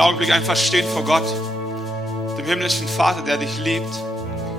einen Augenblick einfach stehen vor Gott, dem himmlischen Vater, der dich liebt,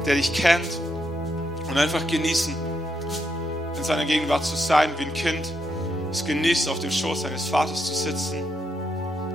der dich kennt und einfach genießen, in seiner Gegenwart zu sein, wie ein Kind es genießt, auf dem Schoß seines Vaters zu sitzen,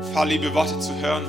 ein paar liebe Worte zu hören.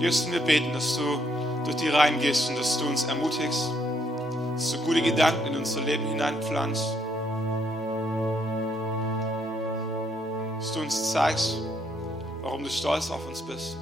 Jesus, wir beten, dass du durch die Reihen gehst und dass du uns ermutigst, dass du gute Gedanken in unser Leben hineinpflanzt, dass du uns zeigst, warum du stolz auf uns bist.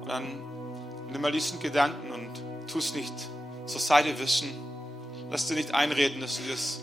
Und dann nimm mal diesen Gedanken und tu es nicht zur Seite wischen. Lass dir nicht einreden, dass du das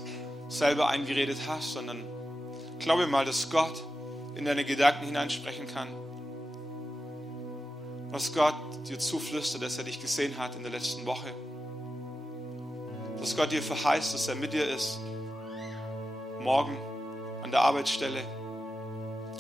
selber eingeredet hast, sondern glaube mal, dass Gott in deine Gedanken hineinsprechen kann. Dass Gott dir zuflüstert, dass er dich gesehen hat in der letzten Woche. Dass Gott dir verheißt, dass er mit dir ist. Morgen an der Arbeitsstelle.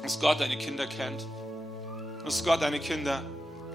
Dass Gott deine Kinder kennt. Dass Gott deine Kinder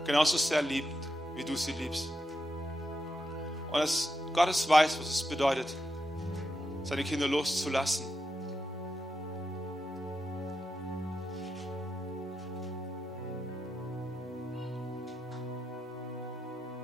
genauso sehr liebt, wie du sie liebst. Und dass Gott es weiß, was es bedeutet, seine Kinder loszulassen.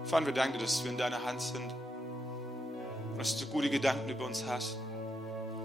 Vater, wir danken dir, dass wir in deiner Hand sind. Und dass du gute Gedanken über uns hast.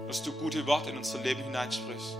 Dass du gute Worte in unser Leben hineinsprichst.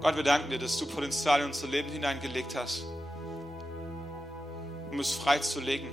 Gott, wir danken dir, dass du Potenzial in unser Leben hineingelegt hast, um es freizulegen.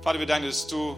Vater, wir danken dir, dass du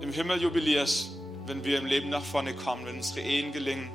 im Himmel jubilierst, wenn wir im Leben nach vorne kommen, wenn unsere Ehen gelingen,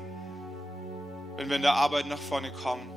wenn wir in der Arbeit nach vorne kommen.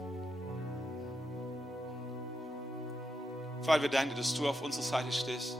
Vater, wir danken dir, dass du auf unserer Seite stehst.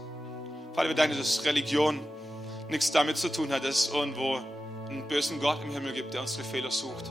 Vater, wir danken dir, dass Religion nichts damit zu tun hat, dass es irgendwo einen bösen Gott im Himmel gibt, der unsere Fehler sucht.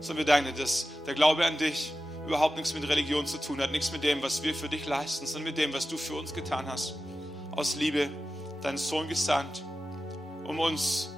Sondern wir danken dir, dass der Glaube an dich überhaupt nichts mit Religion zu tun hat, nichts mit dem, was wir für dich leisten, sondern mit dem, was du für uns getan hast. Aus Liebe deinen Sohn gesandt, um uns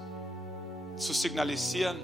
zu signalisieren,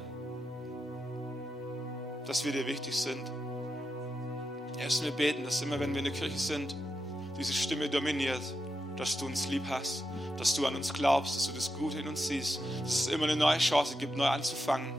dass wir dir wichtig sind. Erst wir beten, dass immer, wenn wir in der Kirche sind, diese Stimme dominiert, dass du uns lieb hast, dass du an uns glaubst, dass du das Gute in uns siehst, dass es immer eine neue Chance gibt, neu anzufangen,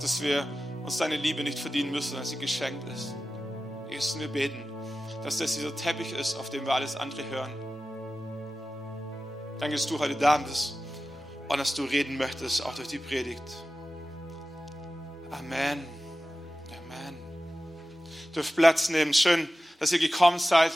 dass wir uns deine Liebe nicht verdienen müssen, sondern sie geschenkt ist. Erst wir beten, dass das dieser Teppich ist, auf dem wir alles andere hören. Danke, dass du heute da bist und dass du reden möchtest, auch durch die Predigt. Amen. Amen. Dürft Platz nehmen. Schön, dass ihr gekommen seid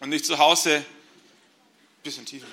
und nicht zu Hause, bisschen tiefer,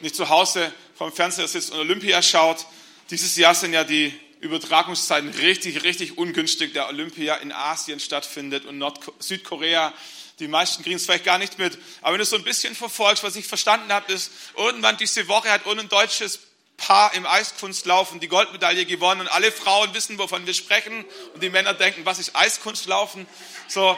nicht zu Hause vom Fernseher sitzt und Olympia schaut. Dieses Jahr sind ja die Übertragungszeiten richtig, richtig ungünstig, der Olympia in Asien stattfindet und Nord Südkorea die meisten kriegen es vielleicht gar nicht mit. Aber wenn du so ein bisschen verfolgst, was ich verstanden habe, ist, irgendwann diese Woche hat ein deutsches Paar im Eiskunstlaufen die Goldmedaille gewonnen und alle Frauen wissen, wovon wir sprechen und die Männer denken, was ist Eiskunstlaufen? So,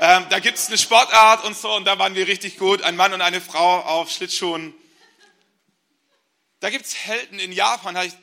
ähm, da gibt es eine Sportart und so und da waren wir richtig gut, ein Mann und eine Frau auf Schlittschuhen. Da gibt es Helden in Japan, habe ich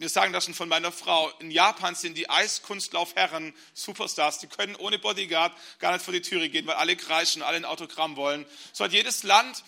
wir sagen das schon von meiner Frau. In Japan sind die Eiskunstlaufherren Superstars. Die können ohne Bodyguard gar nicht vor die Türe gehen, weil alle kreischen, alle ein Autogramm wollen. So hat jedes Land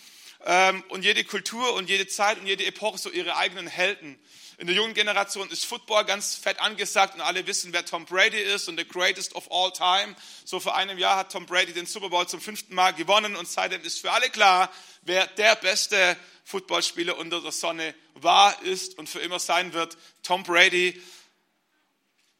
und jede Kultur und jede Zeit und jede Epoche so ihre eigenen Helden. In der jungen Generation ist Football ganz fett angesagt und alle wissen, wer Tom Brady ist und the greatest of all time. So vor einem Jahr hat Tom Brady den Super Bowl zum fünften Mal gewonnen und seitdem ist für alle klar, wer der beste Footballspieler unter der Sonne war, ist und für immer sein wird, Tom Brady.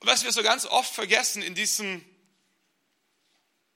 Und was wir so ganz oft vergessen in diesem,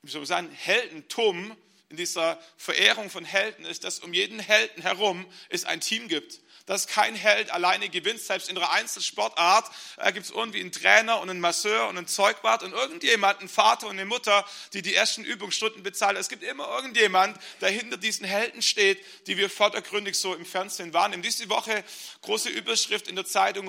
wie soll man sagen, Heldentum, in dieser Verehrung von Helden, ist, dass um jeden Helden herum es ein Team gibt dass kein Held alleine gewinnt. Selbst in einer Einzelsportart äh, gibt es irgendwie einen Trainer und einen Masseur und einen Zeugwart und irgendjemand, einen Vater und eine Mutter, die die ersten Übungsstunden bezahlen. Es gibt immer irgendjemand, der hinter diesen Helden steht, die wir vordergründig so im Fernsehen wahrnehmen. Diese Woche große Überschrift in der Zeitung,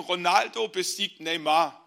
Ronaldo besiegt Neymar.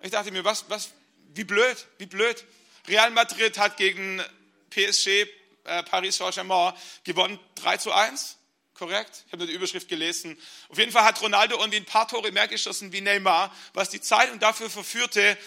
Ich dachte mir, was, was, wie blöd, wie blöd. Real Madrid hat gegen PSG, äh, Paris Saint-Germain gewonnen 3 zu 1 korrekt? Ich habe die Überschrift gelesen. Auf jeden Fall hat Ronaldo irgendwie ein paar Tore mehr geschossen wie Neymar, was die Zeitung dafür verführte,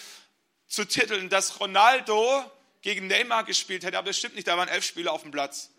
zu titeln, dass Ronaldo gegen Neymar gespielt hätte, aber das stimmt nicht, da waren elf Spieler auf dem Platz.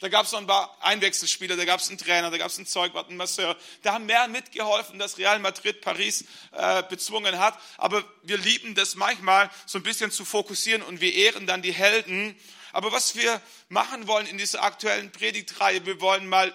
Da gab es noch ein paar Einwechselspieler, da gab es einen Trainer, da gab es einen Zeugwart, einen Masseur. Da haben mehr mitgeholfen, dass Real Madrid Paris äh, bezwungen hat. Aber wir lieben das manchmal so ein bisschen zu fokussieren und wir ehren dann die Helden. Aber was wir machen wollen in dieser aktuellen Predigtreihe, wir wollen mal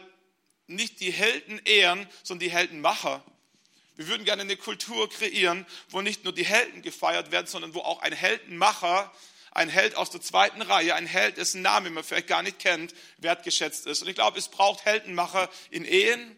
nicht die Helden ehren, sondern die Heldenmacher. Wir würden gerne eine Kultur kreieren, wo nicht nur die Helden gefeiert werden, sondern wo auch ein Heldenmacher ein Held aus der zweiten Reihe, ein Held, dessen Name man vielleicht gar nicht kennt, wertgeschätzt ist. Und ich glaube, es braucht Heldenmacher in Ehen,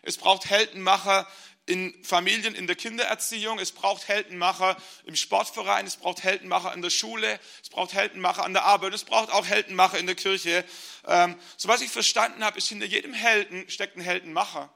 es braucht Heldenmacher in Familien, in der Kindererziehung, es braucht Heldenmacher im Sportverein, es braucht Heldenmacher in der Schule, es braucht Heldenmacher an der Arbeit, es braucht auch Heldenmacher in der Kirche. Ähm, so was ich verstanden habe, ist hinter jedem Helden steckt ein Heldenmacher.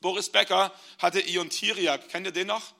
Boris Becker hatte Ion Tiriak, kennt ihr den noch?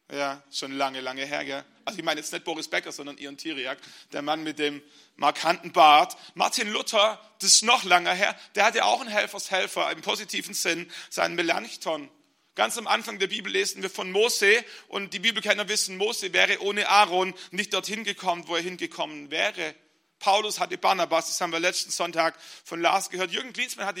Ja, schon lange, lange her, gell? Also ich meine jetzt nicht Boris Becker, sondern Ion Tiriak, der Mann mit dem markanten Bart. Martin Luther, das ist noch länger her, der hatte auch einen Helfershelfer im positiven Sinn, seinen Melanchthon. Ganz am Anfang der Bibel lesen wir von Mose und die Bibelkenner wissen, Mose wäre ohne Aaron nicht dorthin gekommen, wo er hingekommen wäre. Paulus hatte Barnabas, das haben wir letzten Sonntag von Lars gehört. Jürgen Klinsmann hatte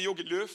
Jogi Löw.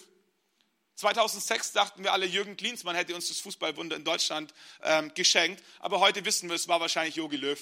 2006 dachten wir alle, Jürgen Klinsmann hätte uns das Fußballwunder in Deutschland ähm, geschenkt. Aber heute wissen wir, es war wahrscheinlich Jogi Löw.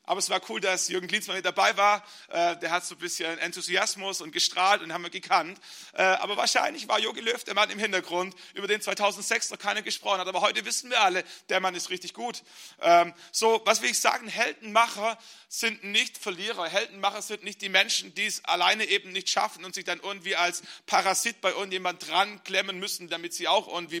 Aber es war cool, dass Jürgen Klinsmann mit dabei war. Äh, der hat so ein bisschen Enthusiasmus und gestrahlt und haben wir gekannt. Äh, aber wahrscheinlich war Jogi Löw der Mann im Hintergrund, über den 2006 noch keiner gesprochen hat. Aber heute wissen wir alle, der Mann ist richtig gut. Ähm, so, was will ich sagen? Heldenmacher sind nicht Verlierer. Heldenmacher sind nicht die Menschen, die es alleine eben nicht schaffen und sich dann irgendwie als Parasit bei irgendjemand dran klemmen müssen, damit sie auch irgendwie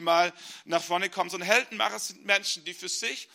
mal nach vorne kommen. Sondern Heldenmacher sind Menschen, die für sich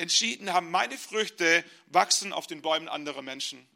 entschieden haben, meine Früchte wachsen auf den Bäumen anderer Menschen.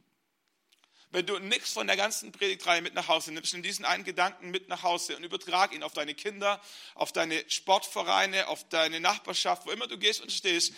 Wenn du nichts von der ganzen Predigtreihe mit nach Hause nimmst, nimm diesen einen Gedanken mit nach Hause und übertrag ihn auf deine Kinder, auf deine Sportvereine, auf deine Nachbarschaft, wo immer du gehst und stehst.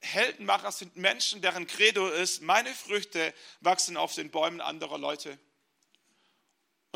Heldenmacher sind Menschen, deren Credo ist, meine Früchte wachsen auf den Bäumen anderer Leute.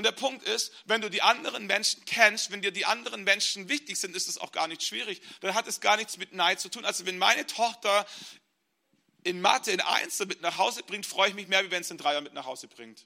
Und der Punkt ist, wenn du die anderen Menschen kennst, wenn dir die anderen Menschen wichtig sind, ist es auch gar nicht schwierig. Dann hat es gar nichts mit Neid zu tun. Also wenn meine Tochter in Mathe in Einzel mit nach Hause bringt, freue ich mich mehr, wie wenn es einen Dreier mit nach Hause bringt.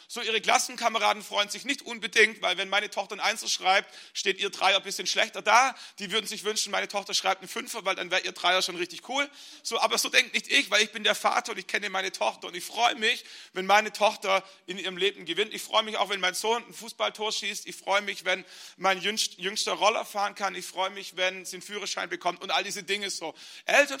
So, ihre Klassenkameraden freuen sich nicht unbedingt, weil wenn meine Tochter ein Einzel schreibt, steht ihr Dreier ein bisschen schlechter da. Die würden sich wünschen, meine Tochter schreibt einen Fünfer, weil dann wäre ihr Dreier schon richtig cool. So, aber so denkt nicht ich, weil ich bin der Vater und ich kenne meine Tochter und ich freue mich, wenn meine Tochter in ihrem Leben gewinnt. Ich freue mich auch, wenn mein Sohn ein Fußballtor schießt. Ich freue mich, wenn mein jüngster Roller fahren kann. Ich freue mich, wenn sie einen Führerschein bekommt und all diese Dinge so. Eltern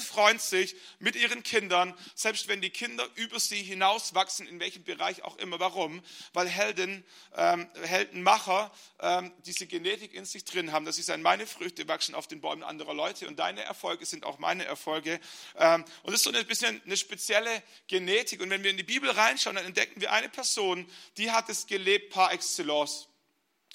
freuen sich mit ihren Kindern, selbst wenn die Kinder über sie hinauswachsen, in welchem Bereich auch immer. Warum? Weil Helden, ähm, Heldenmacher ähm, diese Genetik in sich drin haben. dass sie sagen, meine Früchte wachsen auf den Bäumen anderer Leute und deine Erfolge sind auch meine Erfolge. Ähm, und das ist so ein bisschen eine spezielle Genetik. Und wenn wir in die Bibel reinschauen, dann entdecken wir eine Person, die hat es gelebt par excellence.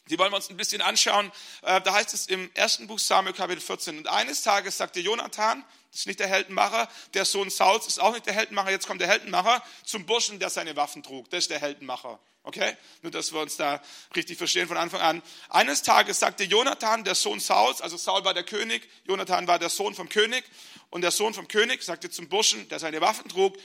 Die wollen wir uns ein bisschen anschauen. Äh, da heißt es im ersten Buch Samuel Kapitel 14. Und eines Tages sagte Jonathan, das ist nicht der Heldenmacher. Der Sohn Sauls ist auch nicht der Heldenmacher. Jetzt kommt der Heldenmacher zum Burschen, der seine Waffen trug. Das ist der Heldenmacher. Okay? Nur, dass wir uns da richtig verstehen von Anfang an. Eines Tages sagte Jonathan, der Sohn Sauls, also Saul war der König, Jonathan war der Sohn vom König. Und der Sohn vom König sagte zum Burschen, der seine Waffen trug,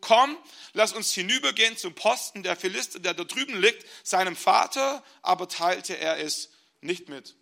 komm, lass uns hinübergehen zum Posten der Philister, der da drüben liegt. Seinem Vater aber teilte er es nicht mit.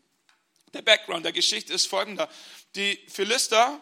Der Background der Geschichte ist folgender. Die Philister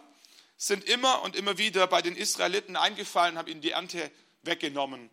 sind immer und immer wieder bei den Israeliten eingefallen, haben ihnen die Ernte weggenommen.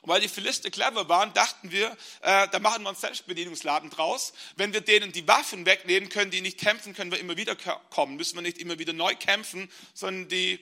Und weil die Philister clever waren, dachten wir, äh, da machen wir einen Selbstbedienungsladen draus. Wenn wir denen die Waffen wegnehmen, können die nicht kämpfen, können wir immer wieder kommen. Müssen wir nicht immer wieder neu kämpfen, sondern die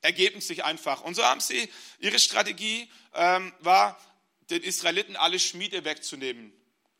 ergeben sich einfach. Und so haben sie, ihre Strategie ähm, war, den Israeliten alle Schmiede wegzunehmen.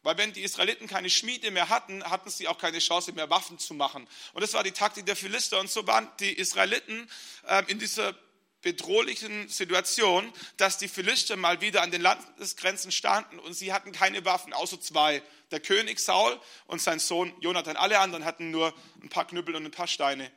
Weil wenn die Israeliten keine Schmiede mehr hatten, hatten sie auch keine Chance mehr, Waffen zu machen. Und das war die Taktik der Philister. Und so waren die Israeliten äh, in dieser bedrohlichen Situation, dass die Philister mal wieder an den Landesgrenzen standen und sie hatten keine Waffen, außer zwei. Der König Saul und sein Sohn Jonathan. Alle anderen hatten nur ein paar Knüppel und ein paar Steine.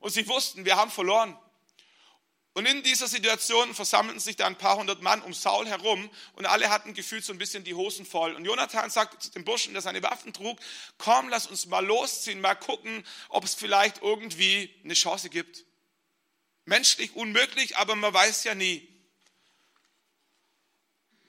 Und sie wussten, wir haben verloren. Und in dieser Situation versammelten sich da ein paar hundert Mann um Saul herum und alle hatten gefühlt so ein bisschen die Hosen voll. Und Jonathan sagte zu dem Burschen, der seine Waffen trug, komm, lass uns mal losziehen, mal gucken, ob es vielleicht irgendwie eine Chance gibt. Menschlich unmöglich, aber man weiß ja nie.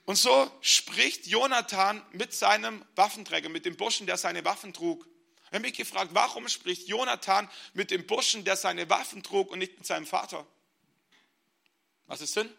Und so spricht Jonathan mit seinem Waffenträger, mit dem Burschen, der seine Waffen trug. Ich habe mich gefragt, warum spricht Jonathan mit dem Burschen, der seine Waffen trug und nicht mit seinem Vater? Was ist Sinn?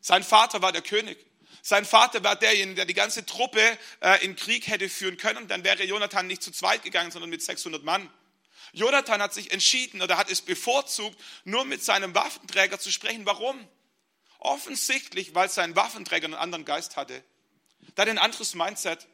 Sein Vater war der König. Sein Vater war derjenige, der die ganze Truppe äh, in Krieg hätte führen können. Dann wäre Jonathan nicht zu zweit gegangen, sondern mit 600 Mann. Jonathan hat sich entschieden oder hat es bevorzugt, nur mit seinem Waffenträger zu sprechen. Warum? Offensichtlich, weil sein Waffenträger einen anderen Geist hatte. Da hat ein anderes Mindset.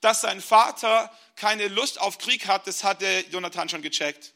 Dass sein Vater keine Lust auf Krieg hat, das hatte Jonathan schon gecheckt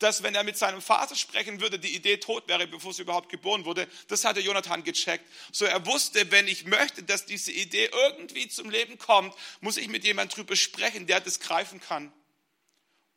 dass wenn er mit seinem Vater sprechen würde, die Idee tot wäre, bevor sie überhaupt geboren wurde. Das hatte Jonathan gecheckt. So er wusste, wenn ich möchte, dass diese Idee irgendwie zum Leben kommt, muss ich mit jemandem drüber sprechen, der das greifen kann.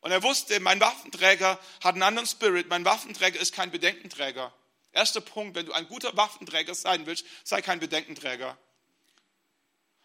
Und er wusste, mein Waffenträger hat einen anderen Spirit. Mein Waffenträger ist kein Bedenkenträger. Erster Punkt, wenn du ein guter Waffenträger sein willst, sei kein Bedenkenträger.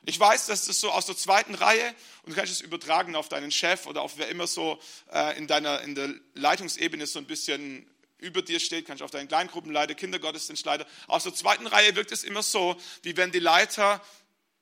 Ich weiß, dass das so aus der zweiten Reihe und du kannst es übertragen auf deinen Chef oder auf wer immer so äh, in deiner in der Leitungsebene so ein bisschen über dir steht, kannst du auf deinen Kleingruppenleiter, Kindergottesdienstleiter. Aus der zweiten Reihe wirkt es immer so, wie wenn die Leiter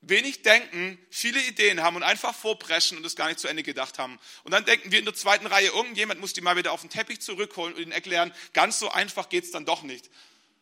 wenig denken, viele Ideen haben und einfach vorpreschen und es gar nicht zu Ende gedacht haben. Und dann denken wir in der zweiten Reihe, irgendjemand muss die mal wieder auf den Teppich zurückholen und ihnen erklären, ganz so einfach geht es dann doch nicht.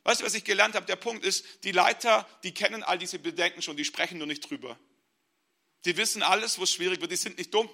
Weißt du, was ich gelernt habe? Der Punkt ist, die Leiter, die kennen all diese Bedenken schon, die sprechen nur nicht drüber. Die wissen alles, wo es schwierig wird, die sind nicht dumm.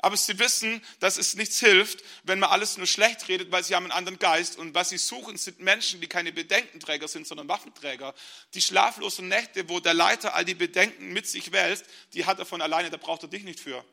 Aber sie wissen, dass es nichts hilft, wenn man alles nur schlecht redet, weil sie haben einen anderen Geist. Und was sie suchen, sind Menschen, die keine Bedenkenträger sind, sondern Waffenträger. Die schlaflosen Nächte, wo der Leiter all die Bedenken mit sich wälzt, die hat er von alleine, da braucht er dich nicht für.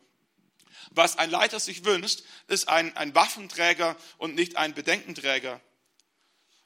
Was ein Leiter sich wünscht, ist ein, ein Waffenträger und nicht ein Bedenkenträger.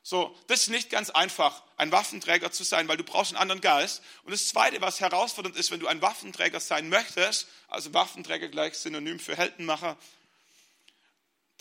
So, das ist nicht ganz einfach, ein Waffenträger zu sein, weil du brauchst einen anderen Geist. Und das Zweite, was herausfordernd ist, wenn du ein Waffenträger sein möchtest, also Waffenträger gleich Synonym für Heldenmacher.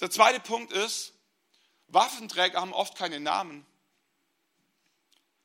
Der zweite Punkt ist, Waffenträger haben oft keine Namen.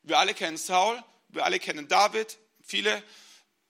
Wir alle kennen Saul, wir alle kennen David, viele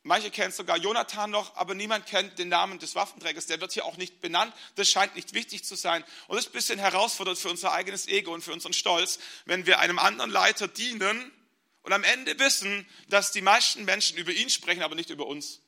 Manche kennen sogar Jonathan noch, aber niemand kennt den Namen des Waffenträgers. Der wird hier auch nicht benannt. Das scheint nicht wichtig zu sein. Und das ist ein bisschen herausfordernd für unser eigenes Ego und für unseren Stolz, wenn wir einem anderen Leiter dienen und am Ende wissen, dass die meisten Menschen über ihn sprechen, aber nicht über uns.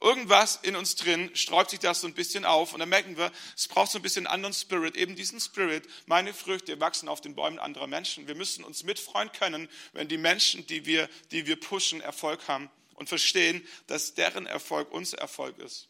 Irgendwas in uns drin sträubt sich das so ein bisschen auf und dann merken wir, es braucht so ein bisschen anderen Spirit, eben diesen Spirit. Meine Früchte wachsen auf den Bäumen anderer Menschen. Wir müssen uns mitfreuen können, wenn die Menschen, die wir, die wir pushen, Erfolg haben und verstehen, dass deren Erfolg unser Erfolg ist.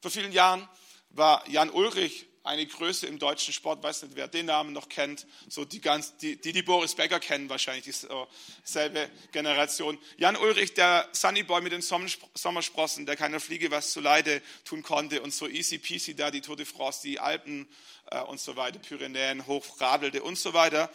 Vor vielen Jahren war Jan Ulrich eine Größe im deutschen Sport, weiß nicht, wer den Namen noch kennt, so die, ganz, die, die, die Boris Becker kennen wahrscheinlich, dieselbe Generation. Jan Ulrich, der Sunnyboy mit den Sommersprossen, der keiner Fliege was zu Leide tun konnte und so easy peasy da die Tour de France, die Alpen äh, und so weiter, Pyrenäen hochradelte und so weiter.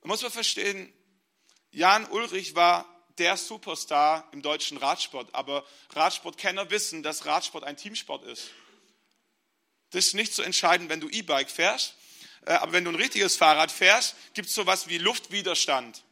Da muss man verstehen, Jan Ulrich war der Superstar im deutschen Radsport. Aber Radsportkenner wissen, dass Radsport ein Teamsport ist. Das ist nicht so entscheidend, wenn du E-Bike fährst. Äh, aber wenn du ein richtiges Fahrrad fährst, gibt es sowas wie Luftwiderstand.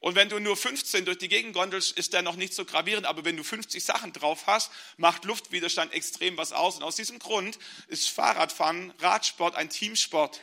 Und wenn du nur 15 durch die Gegend gondelst, ist der noch nicht so gravierend. Aber wenn du 50 Sachen drauf hast, macht Luftwiderstand extrem was aus. Und aus diesem Grund ist Fahrradfahren, Radsport ein Teamsport.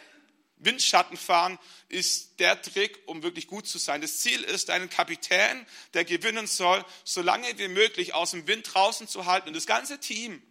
Windschattenfahren ist der Trick, um wirklich gut zu sein. Das Ziel ist, einen Kapitän, der gewinnen soll, so lange wie möglich aus dem Wind draußen zu halten. Und das ganze Team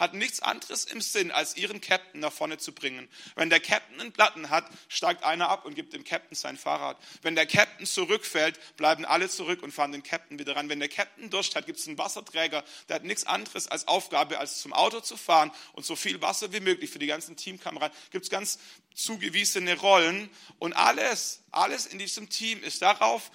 hat nichts anderes im Sinn, als ihren Captain nach vorne zu bringen. Wenn der Captain einen Platten hat, steigt einer ab und gibt dem Captain sein Fahrrad. Wenn der Captain zurückfällt, bleiben alle zurück und fahren den Captain wieder ran. Wenn der Captain Durst hat, gibt es einen Wasserträger, der hat nichts anderes als Aufgabe, als zum Auto zu fahren und so viel Wasser wie möglich für die ganzen Teamkameraden. Gibt es ganz zugewiesene Rollen und alles, alles in diesem Team ist darauf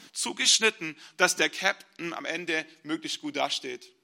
zugeschnitten, dass der Captain am Ende möglichst gut dasteht.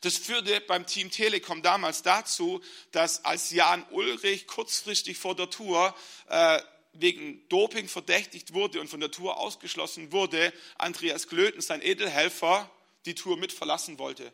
Das führte beim Team Telekom damals dazu, dass als Jan Ulrich kurzfristig vor der Tour äh, wegen Doping verdächtigt wurde und von der Tour ausgeschlossen wurde, Andreas Glöten, sein Edelhelfer, die Tour mit verlassen wollte.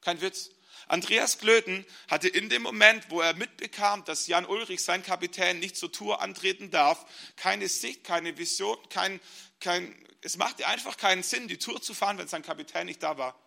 Kein Witz. Andreas Glöten hatte in dem Moment, wo er mitbekam, dass Jan Ulrich, sein Kapitän, nicht zur Tour antreten darf, keine Sicht, keine Vision, kein, kein, es machte einfach keinen Sinn, die Tour zu fahren, wenn sein Kapitän nicht da war.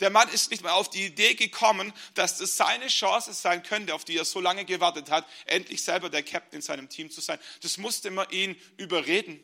Der Mann ist nicht mal auf die Idee gekommen, dass das seine Chance sein könnte, auf die er so lange gewartet hat, endlich selber der Captain in seinem Team zu sein. Das musste man ihn überreden.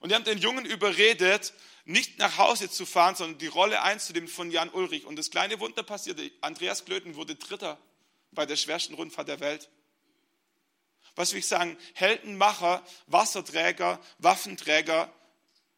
Und die haben den Jungen überredet, nicht nach Hause zu fahren, sondern die Rolle einzunehmen von Jan Ulrich. Und das kleine Wunder passierte. Andreas Klöten wurde Dritter bei der schwersten Rundfahrt der Welt. Was will ich sagen? Heldenmacher, Wasserträger, Waffenträger,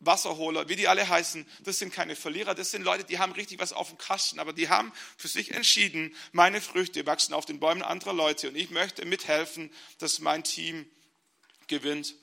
Wasserholer, wie die alle heißen, das sind keine Verlierer, das sind Leute, die haben richtig was auf dem Kasten, aber die haben für sich entschieden, meine Früchte wachsen auf den Bäumen anderer Leute und ich möchte mithelfen, dass mein Team gewinnt.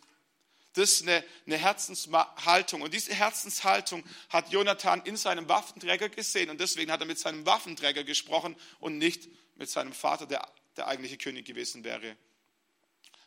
Das ist eine, eine Herzenshaltung. Und diese Herzenshaltung hat Jonathan in seinem Waffenträger gesehen. Und deswegen hat er mit seinem Waffenträger gesprochen und nicht mit seinem Vater, der der eigentliche König gewesen wäre.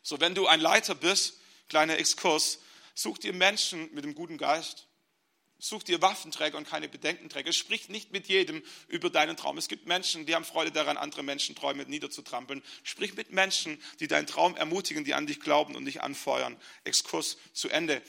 So, wenn du ein Leiter bist, kleiner Exkurs, such dir Menschen mit einem guten Geist. Such dir Waffenträger und keine Bedenkenträger. Sprich nicht mit jedem über deinen Traum. Es gibt Menschen, die haben Freude daran, andere Menschen Träume niederzutrampeln. Sprich mit Menschen, die deinen Traum ermutigen, die an dich glauben und dich anfeuern. Exkurs zu Ende.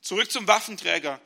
Zurück zum Waffenträger.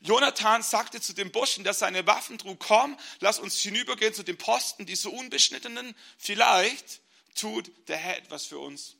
Jonathan sagte zu dem Burschen, der seine Waffen trug, komm, lass uns hinübergehen zu den Posten, die so unbeschnittenen. Vielleicht tut der Herr etwas für uns.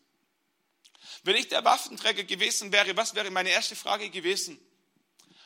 Wenn ich der Waffenträger gewesen wäre, was wäre meine erste Frage gewesen?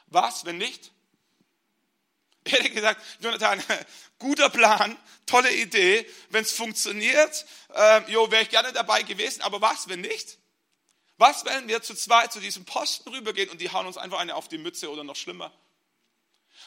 Was, wenn nicht? Ich hätte gesagt, Jonathan, guter Plan, tolle Idee. Wenn es funktioniert, äh, jo, wäre ich gerne dabei gewesen. Aber was, wenn nicht? Was, wenn wir zu zweit zu diesem Posten rübergehen und die hauen uns einfach eine auf die Mütze oder noch schlimmer?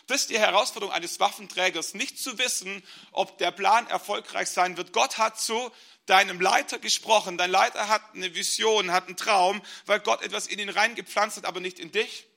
Das ist die Herausforderung eines Waffenträgers, nicht zu wissen, ob der Plan erfolgreich sein wird. Gott hat zu deinem Leiter gesprochen. Dein Leiter hat eine Vision, hat einen Traum, weil Gott etwas in ihn reingepflanzt hat, aber nicht in dich.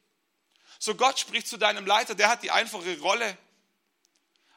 So Gott spricht zu deinem Leiter, der hat die einfache Rolle.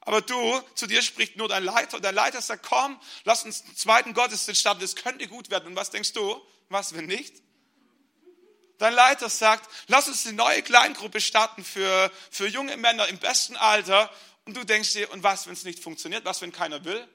Aber du, zu dir spricht nur dein Leiter. Dein Leiter sagt, komm, lass uns einen zweiten Gottesdienst starten, das könnte gut werden. Und was denkst du? Was, wenn nicht? Dein Leiter sagt, lass uns eine neue Kleingruppe starten für, für junge Männer im besten Alter. Und du denkst dir, und was, wenn es nicht funktioniert? Was, wenn keiner will?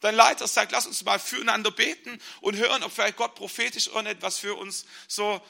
Dein Leiter sagt, lass uns mal füreinander beten und hören, ob vielleicht Gott prophetisch irgendetwas für uns so.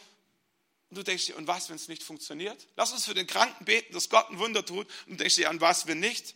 Und du denkst dir, und was, wenn es nicht funktioniert? Lass uns für den Kranken beten, dass Gott ein Wunder tut. Und du denkst dir, an was, wenn nicht?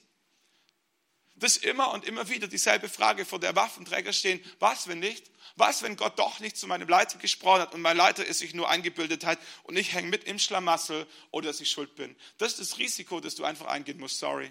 Das immer und immer wieder dieselbe Frage, vor der Waffenträger stehen. Was, wenn nicht? Was, wenn Gott doch nicht zu meinem Leiter gesprochen hat und mein Leiter es sich nur eingebildet hat und ich hänge mit im Schlamassel oder dass ich schuld bin? Das ist das Risiko, das du einfach eingehen musst. Sorry.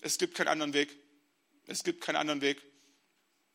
Es gibt keinen anderen Weg. Es gibt keinen anderen Weg.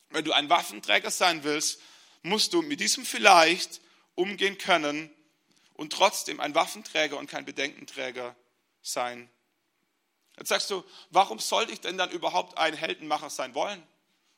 Wenn du ein Waffenträger sein willst, musst du mit diesem vielleicht umgehen können und trotzdem ein Waffenträger und kein Bedenkenträger sein. Jetzt sagst du, warum sollte ich denn dann überhaupt ein Heldenmacher sein wollen?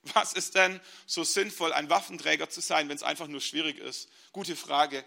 Was ist denn so sinnvoll, ein Waffenträger zu sein, wenn es einfach nur schwierig ist? Gute Frage.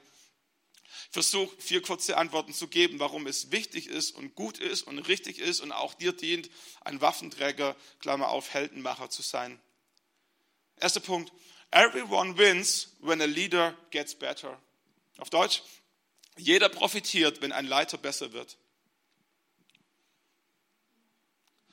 Ich versuche vier kurze Antworten zu geben, warum es wichtig ist und gut ist und richtig ist und auch dir dient, ein Waffenträger, Klammer auf, Heldenmacher zu sein. Erster Punkt. Everyone wins when a leader gets better. Auf Deutsch. Jeder profitiert, wenn ein Leiter besser wird.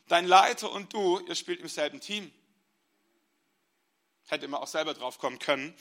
Dein Leiter und du, ihr spielt im selben Team. Hätte man auch selber drauf kommen können.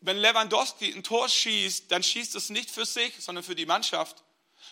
Wenn Lewandowski ein Tor schießt, dann schießt es nicht für sich, sondern für die Mannschaft.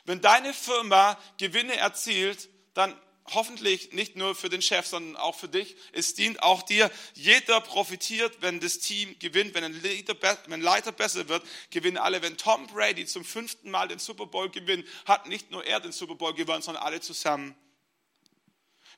Wenn deine Firma Gewinne erzielt, dann hoffentlich nicht nur für den Chef, sondern auch für dich. Es dient auch dir. Jeder profitiert, wenn das Team gewinnt, wenn ein Leiter, wenn ein Leiter besser wird, gewinnen alle. Wenn Tom Brady zum fünften Mal den Super Bowl gewinnt, hat nicht nur er den Super Bowl gewonnen, sondern alle zusammen.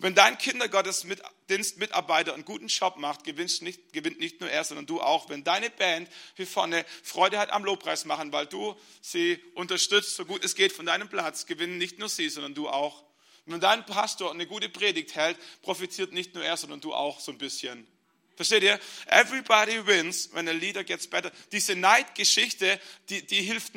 Wenn dein Kindergottesdienstmitarbeiter einen guten Job macht, gewinnt nicht, gewinnt nicht nur er, sondern du auch. Wenn deine Band hier vorne Freude hat am Lobpreis machen, weil du sie unterstützt, so gut es geht von deinem Platz, gewinnen nicht nur sie, sondern du auch. Wenn dein Pastor eine gute Predigt hält, profitiert nicht nur er, sondern du auch so ein bisschen. Versteht ihr? Everybody wins when a leader gets better. Diese Neidgeschichte, die, die hilft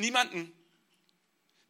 niemandem.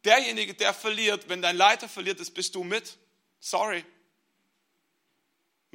Derjenige, der verliert, wenn dein Leiter verliert, das bist du mit. Sorry.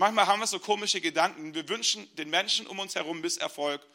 Manchmal haben wir so komische Gedanken. Wir wünschen den Menschen um uns herum Misserfolg.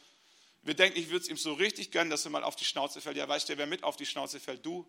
Wir denken, ich würde es ihm so richtig gönnen, dass er mal auf die Schnauze fällt. Ja, weißt du, wer mit auf die Schnauze fällt? Du.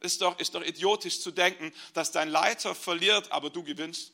Ist doch, ist doch idiotisch zu denken, dass dein Leiter verliert, aber du gewinnst.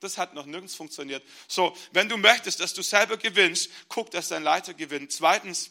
Das hat noch nirgends funktioniert. So, wenn du möchtest, dass du selber gewinnst, guck, dass dein Leiter gewinnt. Zweitens,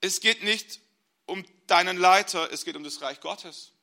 es geht nicht um deinen Leiter, es geht um das Reich Gottes.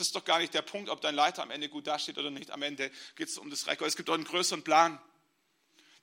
Das ist doch gar nicht der Punkt, ob dein Leiter am Ende gut dasteht oder nicht. Am Ende geht es um das Reich Gottes. Es gibt auch einen größeren Plan.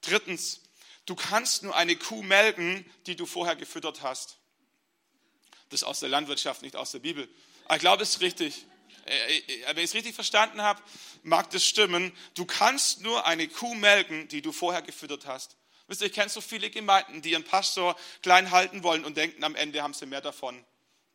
Drittens, du kannst nur eine Kuh melken, die du vorher gefüttert hast. Das ist aus der Landwirtschaft, nicht aus der Bibel. Aber ich glaube, es ist richtig. Äh, äh, wenn ich es richtig verstanden habe, mag das stimmen. Du kannst nur eine Kuh melken, die du vorher gefüttert hast. Wisst ihr, ich kenne so viele Gemeinden, die ihren Pastor klein halten wollen und denken, am Ende haben sie mehr davon.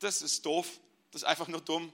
Das ist doof. Das ist einfach nur dumm.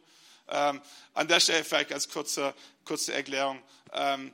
Ähm, an der Stelle vielleicht als kurze, kurze Erklärung. Ähm,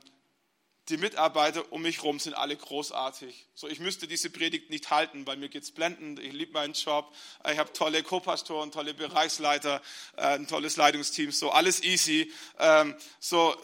die Mitarbeiter um mich herum sind alle großartig. So, ich müsste diese Predigt nicht halten, weil mir geht's blendend. Ich liebe meinen Job. Ich habe tolle Co-Pastoren, tolle Bereichsleiter, äh, ein tolles Leitungsteam. So, alles easy. Ähm, so,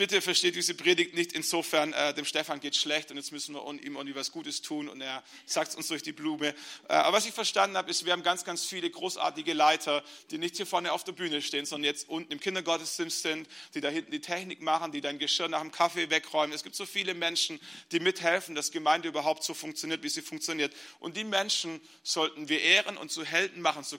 bitte versteht diese Predigt nicht insofern, äh, dem Stefan geht schlecht und jetzt müssen wir ihm irgendwie was Gutes tun und er sagt es uns durch die Blume. Äh, aber was ich verstanden habe, ist, wir haben ganz, ganz viele großartige Leiter, die nicht hier vorne auf der Bühne stehen, sondern jetzt unten im Kindergottesdienst sind, die da hinten die Technik machen, die dein Geschirr nach dem Kaffee wegräumen. Es gibt so viele Menschen, die mithelfen, dass Gemeinde überhaupt so funktioniert, wie sie funktioniert. Und die Menschen sollten wir ehren und zu Helden machen, so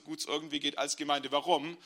gut es irgendwie geht als Gemeinde. Warum?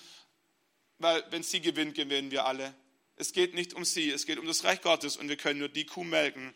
Weil wenn sie gewinnt, gewinnen wir alle. Es geht nicht um sie, es geht um das Reich Gottes und wir können nur die Kuh melken,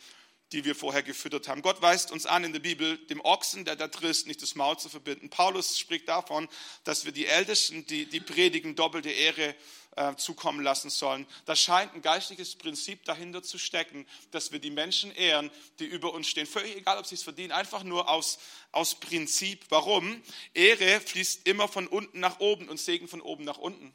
die wir vorher gefüttert haben. Gott weist uns an in der Bibel, dem Ochsen, der da drisst, nicht das Maul zu verbinden. Paulus spricht davon, dass wir die Ältesten, die, die predigen, doppelte Ehre äh, zukommen lassen sollen. Da scheint ein geistliches Prinzip dahinter zu stecken, dass wir die Menschen ehren, die über uns stehen. Völlig egal, ob sie es verdienen, einfach nur aus, aus Prinzip. Warum? Ehre fließt immer von unten nach oben und Segen von oben nach unten.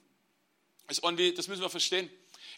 Das müssen wir verstehen.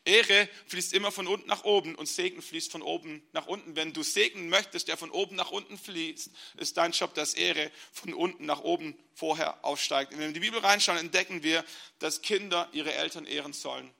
Ehre fließt immer von unten nach oben und Segen fließt von oben nach unten. Wenn du segnen möchtest, der von oben nach unten fließt, ist dein Job, dass Ehre von unten nach oben vorher aufsteigt. wenn wir in die Bibel reinschauen, entdecken wir, dass Kinder ihre Eltern ehren sollen.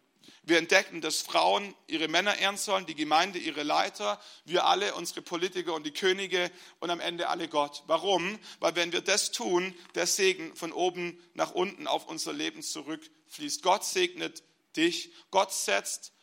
Wir entdecken, dass Frauen ihre Männer ehren sollen, die Gemeinde ihre Leiter, wir alle, unsere Politiker und die Könige und am Ende alle Gott. Warum? Weil wenn wir das tun, der Segen von oben nach unten auf unser Leben zurückfließt. Gott segnet dich. Gott setzt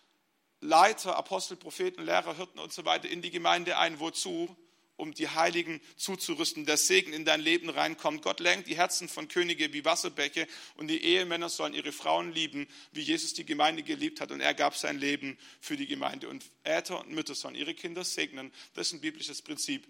Leiter, Apostel, Propheten, Lehrer, Hirten und so weiter in die Gemeinde ein. Wozu? Um die Heiligen zuzurüsten, dass Segen in dein Leben reinkommt. Gott lenkt die Herzen von Könige wie Wasserbäche und die Ehemänner sollen ihre Frauen lieben, wie Jesus die Gemeinde geliebt hat und er gab sein Leben für die Gemeinde. Und Väter und Mütter sollen ihre Kinder segnen. Das ist ein biblisches Prinzip.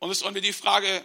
Und es ist irgendwie die Frage,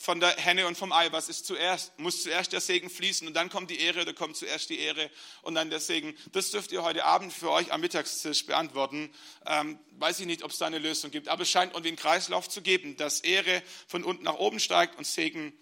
von der Henne und vom Ei. Was ist zuerst? Muss zuerst der Segen fließen und dann kommt die Ehre oder kommt zuerst die Ehre und dann der Segen? Das dürft ihr heute Abend für euch am Mittagstisch beantworten. Ähm, weiß ich nicht, ob es da eine Lösung gibt, aber es scheint irgendwie einen Kreislauf zu geben, dass Ehre von unten nach oben steigt und Segen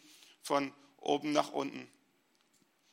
von oben nach unten.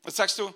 Jetzt sagst du,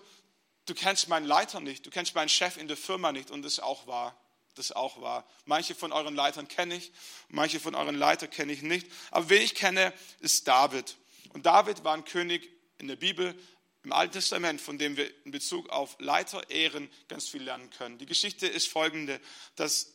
du kennst meinen Leiter nicht, du kennst meinen Chef in der Firma nicht und das ist auch wahr das auch wahr. Manche von euren Leitern kenne ich, manche von euren Leitern kenne ich nicht. Aber wen ich kenne, ist David. Und David war ein König in der Bibel, im Alten Testament, von dem wir in Bezug auf Leiter ehren ganz viel lernen können. Die Geschichte ist folgende, dass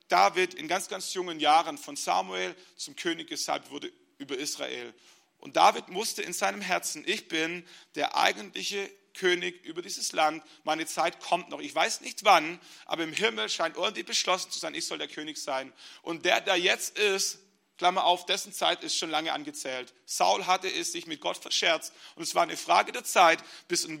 David in ganz, ganz jungen Jahren von Samuel zum König gesalbt wurde über Israel. Und David musste in seinem Herzen, ich bin der eigentliche König über dieses Land. Meine Zeit kommt noch. Ich weiß nicht wann, aber im Himmel scheint irgendwie beschlossen zu sein, ich soll der König sein. Und der, der jetzt ist, Klammer auf, dessen Zeit ist schon lange angezählt. Saul hatte es sich mit Gott verscherzt und es war eine Frage der Zeit, bis ein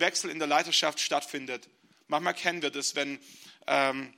Wechsel in der Leiterschaft stattfindet. Manchmal kennen wir das, wenn ähm,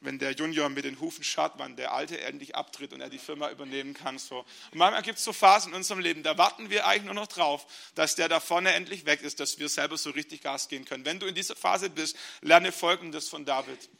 wenn der Junior mit den Hufen schaut, wann der Alte endlich abtritt und er die Firma übernehmen kann. So. Und manchmal gibt es so Phasen in unserem Leben, da warten wir eigentlich nur noch drauf, dass der da vorne endlich weg ist, dass wir selber so richtig Gas gehen können. Wenn du in dieser Phase bist, lerne Folgendes von David.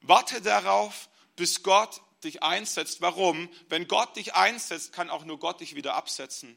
Warte darauf, bis Gott dich einsetzt. Warum? Wenn Gott dich einsetzt, kann auch nur Gott dich wieder absetzen.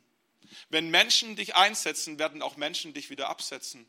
Wenn Menschen dich einsetzen, werden auch Menschen dich wieder absetzen.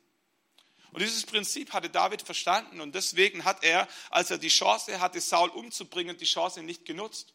Und dieses Prinzip hatte David verstanden und deswegen hat er, als er die Chance hatte, Saul umzubringen, die Chance nicht genutzt.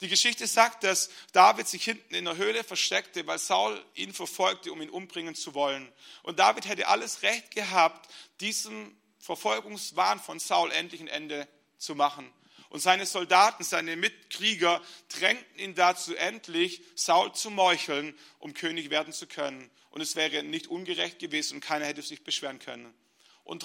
Die Geschichte sagt, dass David sich hinten in der Höhle versteckte, weil Saul ihn verfolgte, um ihn umbringen zu wollen. Und David hätte alles Recht gehabt, diesem Verfolgungswahn von Saul endlich ein Ende zu machen. Und seine Soldaten, seine Mitkrieger drängten ihn dazu, endlich Saul zu meucheln, um König werden zu können. Und es wäre nicht ungerecht gewesen und keiner hätte sich beschweren können. Und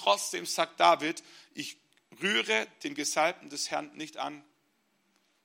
trotzdem sagt David, ich rühre den Gesalbten des Herrn nicht an.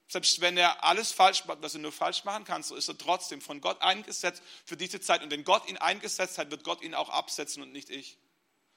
Selbst wenn er alles falsch macht, was er nur falsch machen kann, so ist er trotzdem von Gott eingesetzt für diese Zeit. Und wenn Gott ihn eingesetzt hat, wird Gott ihn auch absetzen und nicht ich.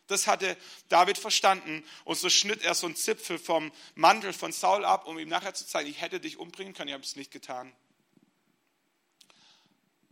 Das hatte David verstanden. Und so schnitt er so einen Zipfel vom Mantel von Saul ab, um ihm nachher zu zeigen, ich hätte dich umbringen können, ich habe es nicht getan.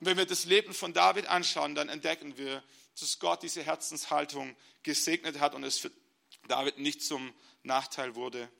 Und wenn wir das Leben von David anschauen, dann entdecken wir, dass Gott diese Herzenshaltung gesegnet hat und es für David nicht zum Nachteil wurde.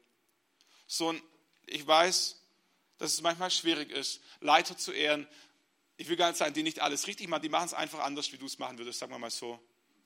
So, ich weiß, dass es manchmal schwierig ist, Leiter zu ehren. Ich will gar nicht sagen, die nicht alles richtig machen, die machen es einfach anders, wie du es machen würdest, sagen wir mal so.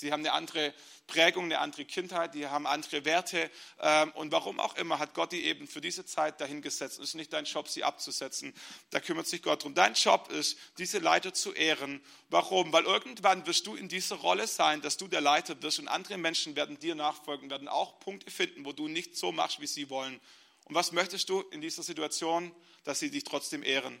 Sie haben eine andere Prägung, eine andere Kindheit, die haben andere Werte. Ähm, und warum auch immer hat Gott die eben für diese Zeit dahingesetzt. Es ist nicht dein Job, sie abzusetzen. Da kümmert sich Gott drum. Dein Job ist, diese Leiter zu ehren. Warum? Weil irgendwann wirst du in dieser Rolle sein, dass du der Leiter wirst und andere Menschen werden dir nachfolgen, werden auch Punkte finden, wo du nicht so machst, wie sie wollen. Und was möchtest du in dieser Situation? Dass sie dich trotzdem ehren.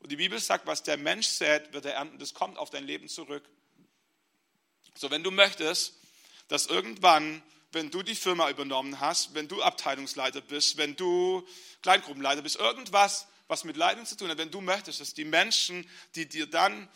Und die Bibel sagt, was der Mensch sät, wird er ernten. Das kommt auf dein Leben zurück. So, wenn du möchtest, dass irgendwann, wenn du die Firma übernommen hast, wenn du Abteilungsleiter bist, wenn du Kleingruppenleiter bist, irgendwas, was mit Leitung zu tun hat, wenn du möchtest, dass die Menschen, die dir dann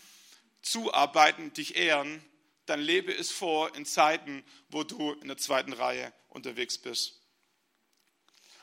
zuarbeiten, dich ehren, dann lebe es vor in Zeiten, wo du in der zweiten Reihe unterwegs bist.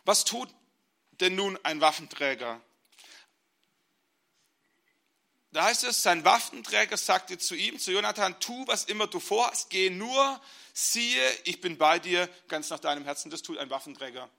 Was tut denn nun ein Waffenträger? Da heißt es, sein Waffenträger sagte zu ihm, zu Jonathan, tu, was immer du vorhast, geh nur, siehe, ich bin bei dir, ganz nach deinem Herzen. Das tut ein Waffenträger.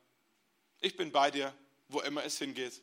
Ich bin bei dir, wo immer es hingeht.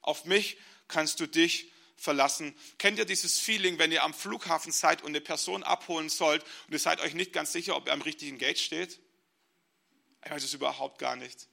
Auf mich kannst du dich verlassen. Kennt ihr dieses Feeling, wenn ihr am Flughafen seid und eine Person abholen sollt und ihr seid euch nicht ganz sicher, ob er am richtigen Gate steht? Ich weiß es überhaupt gar nicht.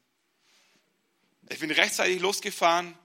Ich bin rechtzeitig losgefahren,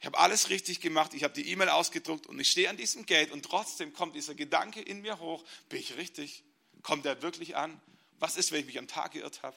ich habe alles richtig gemacht, ich habe die E-Mail ausgedruckt und ich stehe an diesem Gate und trotzdem kommt dieser Gedanke in mir hoch, bin ich richtig? Kommt der wirklich an? Was ist, wenn ich mich am Tag geirrt habe?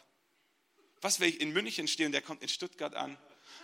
Was, wenn ich in München stehe und der kommt in Stuttgart an?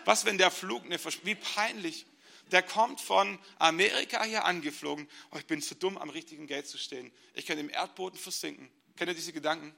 Was, wenn der Flug, eine Versch wie peinlich, der kommt von Amerika hier angeflogen, oh, ich bin zu dumm, am richtigen Gate zu stehen. Ich kann im Erdboden versinken. Kennt ihr diese Gedanken?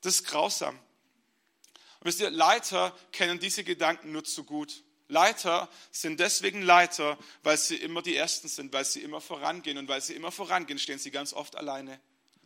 Das ist grausam. Und wisst ihr, Leiter kennen diese Gedanken nur zu gut. Leiter sind deswegen Leiter, weil sie immer die Ersten sind, weil sie immer vorangehen. Und weil sie immer vorangehen, stehen sie ganz oft alleine.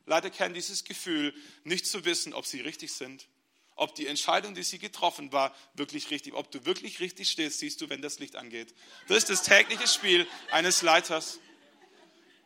Leiter kennen dieses Gefühl, nicht zu wissen, ob sie richtig sind. Ob die Entscheidung, die sie getroffen war, wirklich richtig. Ob du wirklich richtig stehst, siehst du, wenn das Licht angeht. Das ist das tägliche Spiel eines Leiters.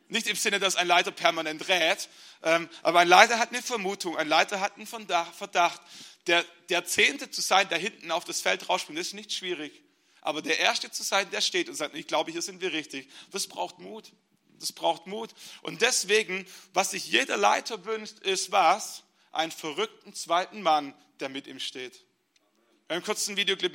Nicht im Sinne, dass ein Leiter permanent rät, ähm, aber ein Leiter hat eine Vermutung, ein Leiter hat einen Verdacht. Der, der Zehnte zu sein, der hinten auf das Feld rausspringt, das ist nicht schwierig. Aber der Erste zu sein, der steht und sagt, ich glaube, hier sind wir richtig. Das braucht Mut. Das braucht Mut. Und deswegen, was sich jeder Leiter wünscht, ist was? Einen verrückten zweiten Mann, der mit ihm steht. Wir haben einen kurzen Videoclip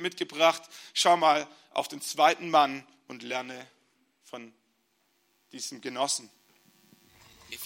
mitgebracht. Schau mal auf den zweiten Mann und lerne von diesem Genossen.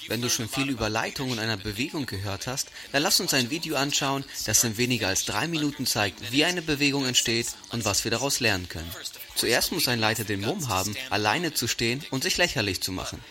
Wenn du schon viel über Leitung und einer Bewegung gehört hast, dann lass uns ein Video anschauen, das in weniger als drei Minuten zeigt, wie eine Bewegung entsteht und was wir daraus lernen können. Zuerst muss ein Leiter den Mumm haben, alleine zu stehen und sich lächerlich zu machen.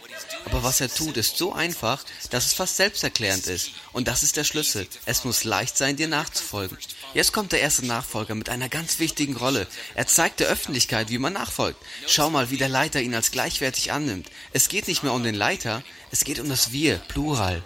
Aber was er tut, ist so einfach, dass es fast selbsterklärend ist. Und das ist der Schlüssel. Es muss leicht sein, dir nachzufolgen. Jetzt kommt der erste Nachfolger mit einer ganz wichtigen Rolle. Er zeigt der Öffentlichkeit, wie man nachfolgt. Schau mal, wie der Leiter ihn als gleichwertig annimmt. Es geht nicht mehr um den Leiter, es geht um das Wir, Plural.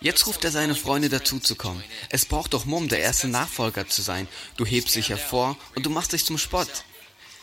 Jetzt ruft er seine Freunde dazu zu kommen. Es braucht doch Mumm, der erste Nachfolger zu sein. Du hebst dich hervor und du machst dich zum Spott.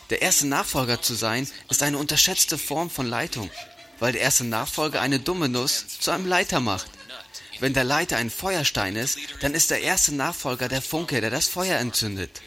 Der erste Nachfolger zu sein, ist eine unterschätzte Form von Leitung, weil der erste Nachfolger eine dumme Nuss zu einem Leiter macht. Wenn der Leiter ein Feuerstein ist, dann ist der erste Nachfolger der Funke, der das Feuer entzündet.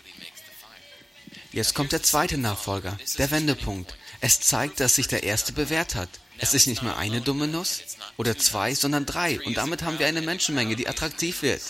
Jetzt kommt der zweite Nachfolger, der Wendepunkt. Es zeigt, dass sich der erste bewährt hat. Es ist nicht nur eine dumme Nuss oder zwei, sondern drei. Und damit haben wir eine Menschenmenge, die attraktiv wird.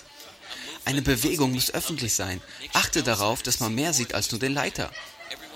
Eine Bewegung muss öffentlich sein. Achte darauf, dass man mehr sieht als nur den Leiter.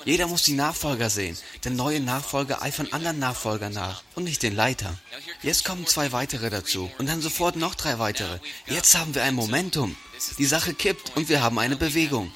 Jeder muss die Nachfolger sehen, denn neue Nachfolger eifern anderen Nachfolgern nach und nicht den Leiter. Jetzt kommen zwei weitere dazu und dann sofort noch drei weitere. Jetzt haben wir ein Momentum. Die Sache kippt und wir haben eine Bewegung.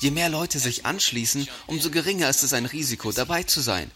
Je mehr Leute sich anschließen, umso geringer ist es ein Risiko, dabei zu sein.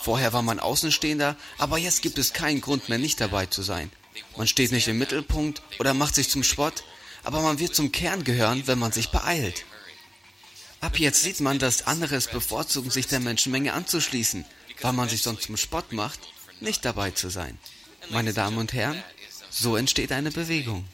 Vorher war man Außenstehender, aber jetzt gibt es keinen Grund mehr, nicht dabei zu sein. Man steht nicht im Mittelpunkt oder macht sich zum Spott, aber man wird zum Kern gehören, wenn man sich beeilt. Ab jetzt sieht man, dass andere es bevorzugen, sich der Menschenmenge anzuschließen, weil man sich sonst zum Spott macht, nicht dabei zu sein. Meine Damen und Herren, so entsteht eine Bewegung.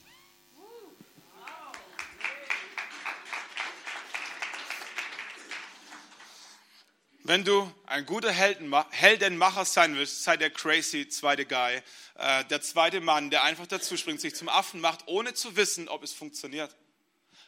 Wenn du ein guter Heldenmacher sein willst, sei der crazy zweite Guy, äh, der zweite Mann, der einfach dazu springt, sich zum Affen macht, ohne zu wissen, ob es funktioniert.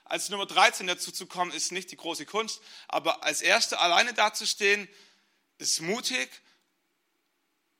Als Nummer 13 dazu zu kommen, ist nicht die große Kunst, aber als Erster alleine dazustehen, ist mutig.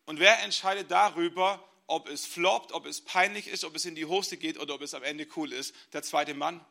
Und wer entscheidet darüber, ob es floppt, ob es peinlich ist, ob es in die Hose geht oder ob es am Ende cool ist? Der zweite Mann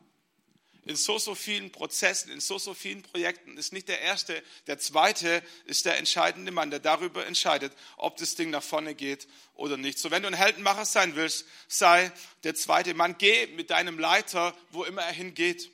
in so, so vielen Prozessen, in so, so vielen Projekten ist nicht der Erste, der Zweite ist der entscheidende Mann, der darüber entscheidet, ob das Ding nach vorne geht oder nicht. So, wenn du ein Heldenmacher sein willst, sei der zweite Mann. Geh mit deinem Leiter, wo immer er hingeht.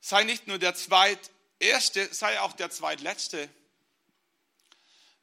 Sei nicht nur der Zweiterste, sei auch der Zweitletzte.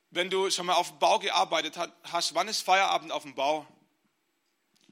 Wenn du schon mal auf dem Bau gearbeitet hast, wann ist Feierabend auf dem Bau?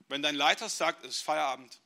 Wenn dein Leiter sagt, es ist Feierabend.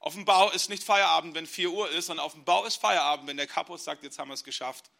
Auf dem Bau ist nicht Feierabend, wenn 4 Uhr ist, sondern auf dem Bau ist Feierabend, wenn der Kapo sagt, jetzt haben wir es geschafft.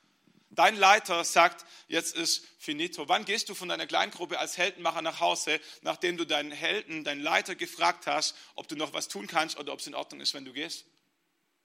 Dein Leiter sagt, jetzt ist finito. Wann gehst du von deiner Kleingruppe als Heldenmacher nach Hause, nachdem du deinen Helden, deinen Leiter gefragt hast, ob du noch was tun kannst oder ob es in Ordnung ist, wenn du gehst?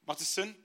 Macht es Sinn?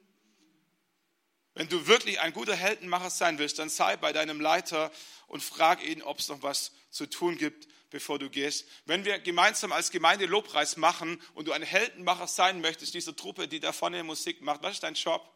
Wenn du wirklich ein guter Heldenmacher sein willst, dann sei bei deinem Leiter und frag ihn, ob es noch was zu tun gibt bevor du gehst. Wenn wir gemeinsam als Gemeinde Lobpreis machen und du ein Heldenmacher sein möchtest, diese Truppe, die da vorne Musik macht, was ist dein Job?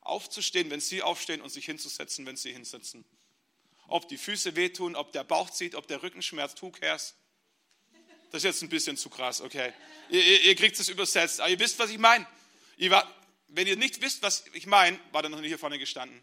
Aufzustehen, wenn sie aufstehen und sich hinzusetzen, wenn sie hinsetzen. Ob die Füße wehtun, ob der Bauch zieht, ob der Rücken schmerzt, who cares? Das ist jetzt ein bisschen zu krass, okay. Ihr, ihr, ihr kriegt es übersetzt, aber ihr wisst, was ich meine. wenn ihr nicht wisst, was ich meine, war dann noch nicht hier vorne gestanden.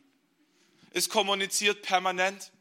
Es kommuniziert permanent.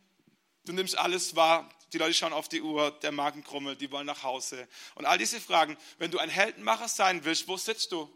Du nimmst alles wahr. Die Leute schauen auf die Uhr, der Magen krummelt, die wollen nach Hause. Und all diese Fragen. Wenn du ein Heldenmacher sein willst, wo sitzt du?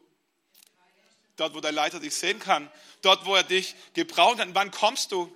Dort, wo dein Leiter dich sehen kann. Dort, wo er dich gebrauchen kann. Wann kommst du?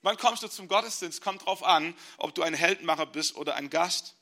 Wann kommst du zum Gottesdienst? Kommt drauf an, ob du ein Heldenmacher bist oder ein Gast.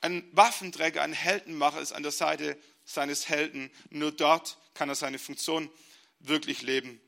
Ein Waffenträger, ein Heldenmacher ist an der Seite seines Helden. Nur dort kann er seine Funktion wirklich leben.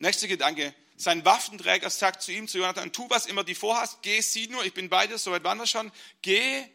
Nächster Gedanke. Sein Waffenträger sagt zu ihm, zu Jonathan, tu, was immer du vorhast, geh, sieh nur, ich bin bei dir, soweit waren wir schon, geh,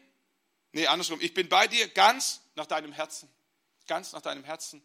nee, andersrum, ich bin bei dir ganz nach deinem Herzen, ganz nach deinem Herzen.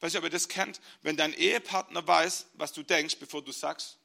Weiß ich, ob ihr das kennt, wenn dein Ehepartner weiß, was du denkst, bevor du sagst.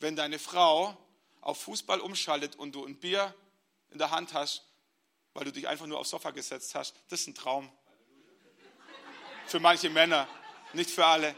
Wenn deine Frau auf Fußball umschaltet und du ein Bier in der Hand hast, weil du dich einfach nur aufs Sofa gesetzt hast, das ist ein Traum. Für manche Männer, nicht für alle.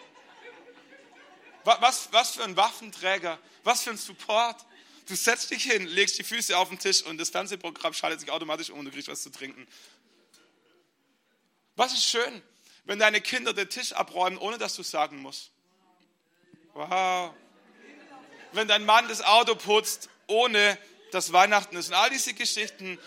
Was, was für ein Waffenträger, was für ein Support. Du setzt dich hin, legst die Füße auf den Tisch und das Fernsehprogramm schaltet sich automatisch um und du kriegst was zu trinken. Was ist schön, wenn deine Kinder den Tisch abräumen, ohne dass du sagen musst. Wow. Wenn dein Mann das Auto putzt, ohne dass Weihnachten ist. Und all diese Geschichten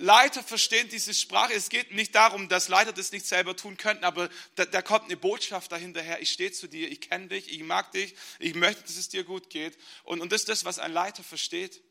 Leiter verstehen diese Sprache. Es geht nicht darum, dass Leiter das nicht selber tun könnten, aber da, da kommt eine Botschaft dahinterher. Ich stehe zu dir, ich kenne dich, ich mag dich, ich möchte, dass es dir gut geht. Und, und das ist das, was ein Leiter versteht.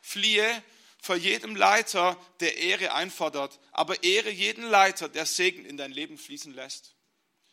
Fliehe vor jedem Leiter, der Ehre einfordert, aber ehre jeden Leiter, der Segen in dein Leben fließen lässt.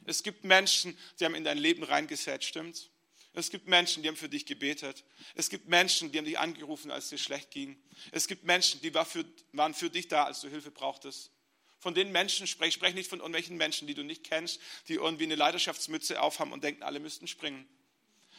Es gibt Menschen, die haben in dein Leben reingesät, stimmt's? Es gibt Menschen, die haben für dich gebetet. Es gibt Menschen, die haben dich angerufen, als es dir schlecht ging. Es gibt Menschen, die waren für dich da, als du Hilfe brauchtest. Von den Menschen spreche ich spreche nicht von irgendwelchen Menschen, die du nicht kennst, die irgendwie eine Leidenschaftsmütze aufhaben und denken, alle müssten springen.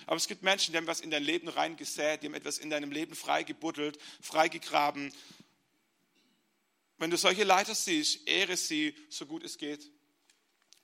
Aber es gibt Menschen, die haben was in dein Leben reingesät, die haben etwas in deinem Leben freigebuddelt, freigegraben. Wenn du solche Leiter siehst, ehre sie, so gut es geht.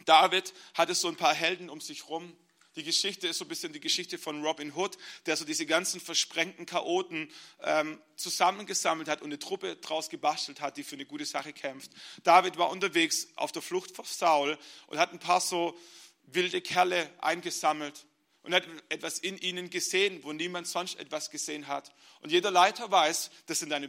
David hatte so ein paar Helden um sich rum. Die Geschichte ist so ein bisschen die Geschichte von Robin Hood, der so diese ganzen versprengten Chaoten ähm, zusammengesammelt hat und eine Truppe draus gebastelt hat, die für eine gute Sache kämpft. David war unterwegs auf der Flucht vor Saul und hat ein paar so wilde Kerle eingesammelt und hat etwas in ihnen gesehen, wo niemand sonst etwas gesehen hat. Und jeder Leiter weiß, das sind deine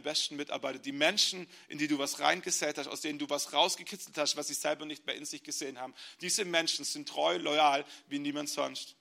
besten Mitarbeiter, die Menschen, in die du was reingesät hast, aus denen du was rausgekitzelt hast, was sie selber nicht mehr in sich gesehen haben. Diese Menschen sind treu, loyal wie niemand sonst.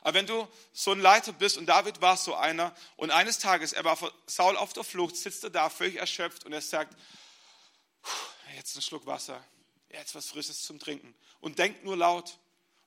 Aber wenn du so ein Leiter bist, und David war so einer, und eines Tages, er war vor Saul auf der Flucht, sitzt er da völlig erschöpft und er sagt, jetzt ein Schluck Wasser, jetzt was Frisches zum Trinken und denkt nur laut.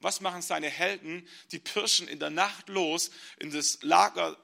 Was machen seine Helden? Die pirschen in der Nacht los in das Lager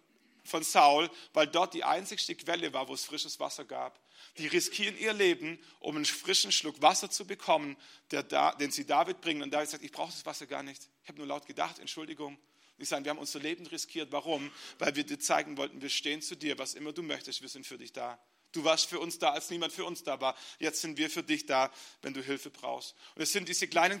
von Saul, weil dort die einzigste Quelle war, wo es frisches Wasser gab. Die riskieren ihr Leben, um einen frischen Schluck Wasser zu bekommen, der, den sie David bringen. Und David sagt, ich brauche das Wasser gar nicht. Ich habe nur laut gedacht, Entschuldigung. Die sagen, wir haben unser Leben riskiert. Warum? Weil wir dir zeigen wollten, wir stehen zu dir, was immer du möchtest, wir sind für dich da. Du warst für uns da, als niemand für uns da war. Jetzt sind wir für dich da, wenn du Hilfe brauchst. Und es sind diese kleinen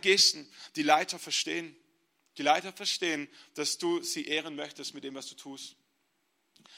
Gesten, die Leiter verstehen. Die Leiter verstehen, dass du sie ehren möchtest mit dem, was du tust.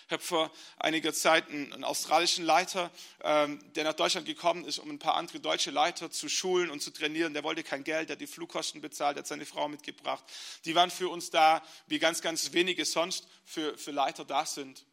Ich habe vor einiger Zeit einen, australischen Leiter, ähm, der nach Deutschland gekommen ist, um ein paar andere deutsche Leiter zu schulen und zu trainieren. Der wollte kein Geld, der hat die Flugkosten bezahlt, der hat seine Frau mitgebracht. Die waren für uns da, wie ganz, ganz wenige sonst für, für Leiter da sind.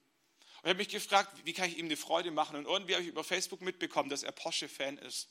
Und ich habe mich gefragt, wie kann ich ihm eine Freude machen? Und irgendwie habe ich über Facebook mitbekommen, dass er Porsche-Fan ist.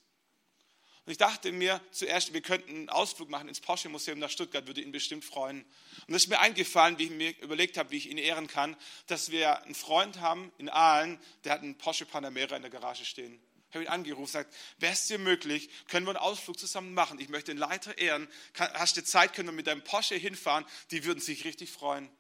Und ich dachte mir zuerst, wir könnten einen Ausflug machen ins Porsche-Museum nach Stuttgart, würde ihn bestimmt freuen. Und es ist mir eingefallen, wie ich mir überlegt habe, wie ich ihn ehren kann, dass wir einen Freund haben in Aalen, der hat einen Porsche Panamera in der Garage stehen. Ich habe ihn angerufen und gesagt, wäre es dir möglich, können wir einen Ausflug zusammen machen? Ich möchte den Leiter ehren. Hast du Zeit, können wir mit deinem Porsche hinfahren? Die würden sich richtig freuen.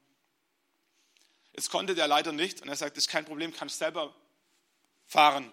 Jetzt konnte der leider nicht und er sagt, das ist kein Problem, kannst selber fahren.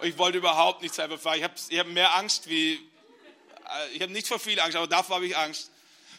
Und ich wollte überhaupt nicht selber fahren. Ich habe ich hab mehr Angst wie, äh, ich habe nicht vor viel Angst, aber davor habe ich Angst.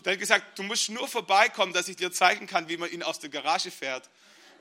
Der hat gesagt, du musst nur vorbeikommen, dass ich dir zeigen kann, wie man ihn aus der Garage fährt.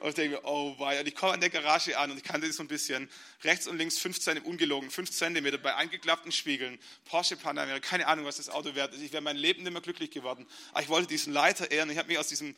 Und ich denke mir, oh wei, und ich komme an der Garage an und ich kannte das so ein bisschen. Rechts und links 15, ungelogen, 5 cm bei eingeklappten Spiegeln. Porsche Panamera, keine Ahnung, was das Auto wert ist. Ich wäre mein Leben nicht mehr glücklich geworden. Aber ich wollte diesen Leiter ehren. Ich habe mich aus diesem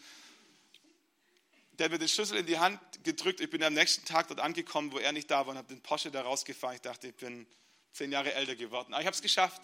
der hat mir den Schlüssel in die Hand gedrückt. Ich bin am nächsten Tag dort angekommen, wo er nicht da war und habe den Porsche da rausgefahren. Ich dachte, ich bin zehn Jahre älter geworden. Aber ich habe es geschafft.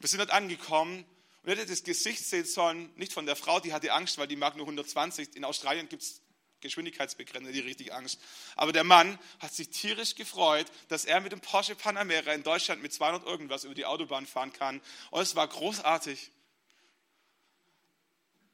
Wir sind dort angekommen und hätte das Gesicht sehen sollen, nicht von der Frau, die hatte Angst, weil die mag nur 120. In Australien gibt es Geschwindigkeitsbegrenzer, die richtig Angst. Aber der Mann hat sich tierisch gefreut, dass er mit dem Porsche Panamera in Deutschland mit 200 irgendwas über die Autobahn fahren kann. Und es war großartig.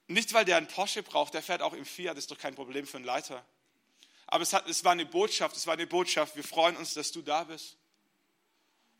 Nicht, weil der einen Porsche braucht, der fährt auch im Fiat, ist doch kein Problem für einen Leiter. Aber es, hat, es war eine Botschaft, es war eine Botschaft, wir freuen uns, dass du da bist.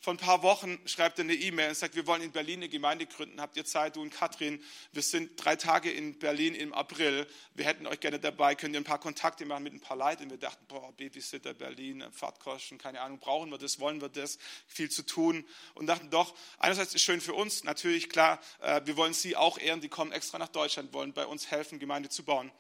Vor ein paar Wochen schreibt er eine E-Mail und sagt, wir wollen in Berlin eine Gemeinde gründen. Habt ihr Zeit, du und Katrin? Wir sind drei Tage in Berlin im April. Wir hätten euch gerne dabei. Könnt ihr ein paar Kontakte machen mit ein paar Leuten? Wir dachten, boah, Babysitter Berlin, Fahrtkosten, keine Ahnung, brauchen wir das, wollen wir das? Viel zu tun. Und dachten, doch, einerseits ist es schön für uns, natürlich, klar, äh, wir wollen sie auch ehren. Die kommen extra nach Deutschland, wollen bei uns helfen, Gemeinde zu bauen.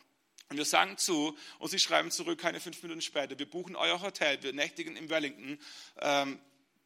Und wir sagen zu und sie schreiben zurück, keine fünf Minuten später, wir buchen euer Hotel, wir nächtigen in Wellington. Ähm,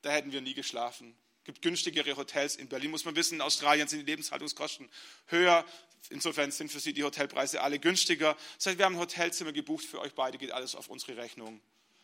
da hätten wir nie geschlafen. Es gibt günstigere Hotels in Berlin, muss man wissen. In Australien sind die Lebenshaltungskosten höher. Insofern sind für Sie die Hotelpreise alle günstiger. Das heißt, wir haben ein Hotelzimmer gebucht für euch beide, geht alles auf unsere Rechnung.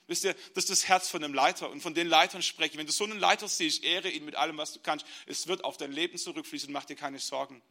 Wisst ihr, das ist das Herz von einem Leiter und von den Leitern spreche ich. Wenn du so einen Leiter siehst, ehre ihn mit allem, was du kannst. Es wird auf dein Leben zurückfließen, mach dir keine Sorgen.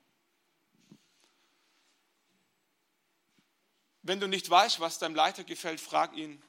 Wenn du nicht weißt, was deinem Leiter gefällt, frag ihn.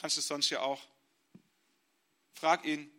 Kannst du sonst ja auch. Frag ihn.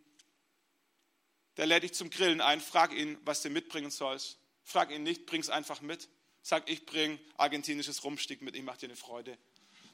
Der lädt dich zum Grillen ein. Frag ihn, was du mitbringen sollst. Frag ihn nicht, bring es einfach mit. Sag, ich bring argentinisches Rumstick mit, ich mache dir eine Freude.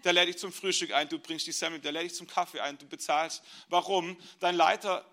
Der lädt dich zum Frühstück ein, du bringst die Semmel. Der lädt dich zum Kaffee ein, du bezahlst. Warum? Dein Leiter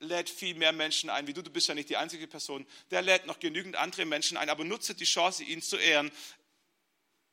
lädt viel mehr Menschen ein wie du. Du bist ja nicht die einzige Person. Der lädt noch genügend andere Menschen ein, aber nutze die Chance, ihn zu ehren.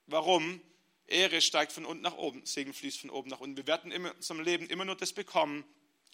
Warum? Ehre steigt von unten nach oben, Segen fließt von oben nach unten. Wir werden in unserem Leben immer nur das bekommen,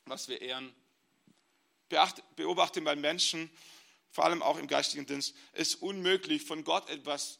was wir ehren. Beobachte mal Menschen, vor allem auch im geistigen Dienst, ist unmöglich, von Gott etwas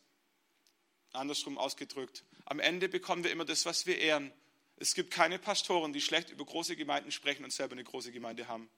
andersrum ausgedrückt. Am Ende bekommen wir immer das, was wir ehren. Es gibt keine Pastoren, die schlecht über große Gemeinden sprechen und selber eine große Gemeinde haben.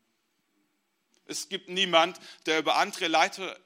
Es gibt niemand, der über andere Leiter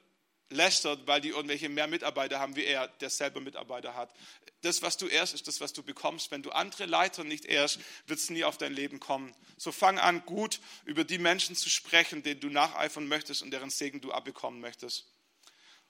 lästert, weil die irgendwelche mehr Mitarbeiter haben wie er, der selber Mitarbeiter hat. Das, was du ehrst, ist das, was du bekommst. Wenn du andere Leiter nicht ehrst, wird es nie auf dein Leben kommen. So fang an, gut über die Menschen zu sprechen, denen du nacheifern möchtest und deren Segen du abbekommen möchtest.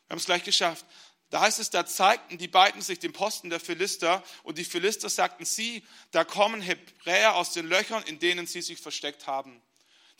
Wir haben es gleich geschafft. Da heißt es, da zeigten die beiden sich den Posten der Philister und die Philister sagten, sie, da kommen Hebräer aus den Löchern, in denen sie sich versteckt haben.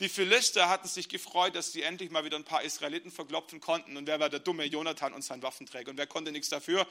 Die Philister hatten sich gefreut, dass sie endlich mal wieder ein paar Israeliten verklopfen konnten. Und wer war der dumme Jonathan und sein Waffenträger? Und wer konnte nichts dafür?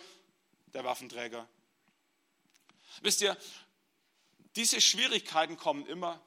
Der Waffenträger. Wisst ihr, diese Schwierigkeiten kommen immer.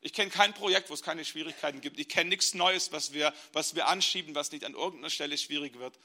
Ich kenne kein Projekt, wo es keine Schwierigkeiten gibt. Ich kenne nichts Neues, was wir, was wir anschieben, was nicht an irgendeiner Stelle schwierig wird.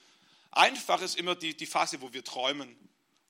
Einfach ist immer die, die Phase, wo wir träumen,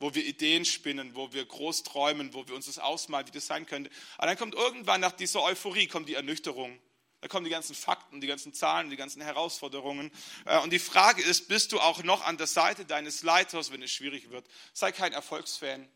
wo wir Ideen spinnen, wo wir groß träumen, wo wir uns das ausmalen, wie das sein könnte. Aber dann kommt irgendwann nach dieser Euphorie kommt die Ernüchterung. Da kommen die ganzen Fakten, die ganzen Zahlen, die ganzen Herausforderungen. Äh, und die Frage ist, bist du auch noch an der Seite deines Leiters, wenn es schwierig wird? Sei kein Erfolgsfan.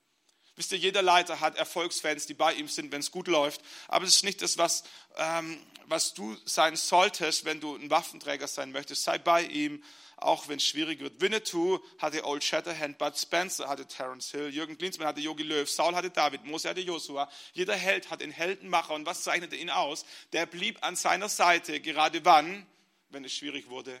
Wisst ihr, jeder Leiter hat Erfolgsfans, die bei ihm sind, wenn es gut läuft. Aber es ist nicht das, was, ähm, was du sein solltest, wenn du ein Waffenträger sein möchtest. Sei bei ihm, auch wenn es schwierig wird. Winnetou hatte Old Shatterhand, Bud Spencer hatte Terence Hill, Jürgen Klinsmann hatte Yogi Löw, Saul hatte David, Mose hatte Joshua. Jeder Held hat einen Heldenmacher. Und was zeichnete ihn aus? Der blieb an seiner Seite, gerade wann? Wenn es schwierig wurde.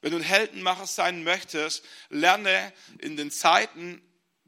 Wenn du ein Heldenmacher sein möchtest, lerne in den Zeiten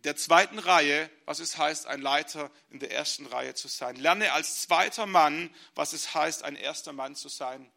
der zweiten Reihe, was es heißt, ein Leiter in der ersten Reihe zu sein. Lerne als zweiter Mann, was es heißt, ein erster Mann zu sein.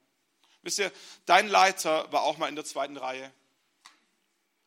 Wisst ihr, dein Leiter war auch mal in der zweiten Reihe.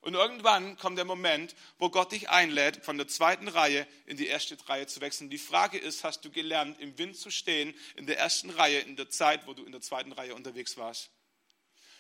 Und irgendwann kommt der Moment, wo Gott dich einlädt, von der zweiten Reihe in die erste Reihe zu wechseln. Die Frage ist, hast du gelernt, im Wind zu stehen, in der ersten Reihe, in der Zeit, wo du in der zweiten Reihe unterwegs warst?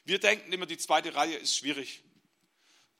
Wir denken immer, die zweite Reihe ist schwierig.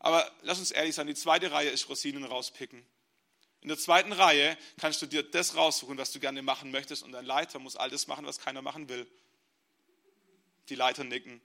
Aber lass uns ehrlich sein, die zweite Reihe ist Rosinen rauspicken. In der zweiten Reihe kannst du dir das raussuchen, was du gerne machen möchtest, und dein Leiter muss all das machen, was keiner machen will. Die Leiter nicken.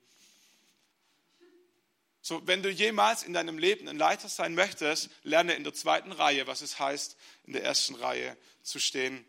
So, wenn du jemals in deinem Leben ein Leiter sein möchtest, lerne in der zweiten Reihe, was es heißt, in der ersten Reihe zu stehen.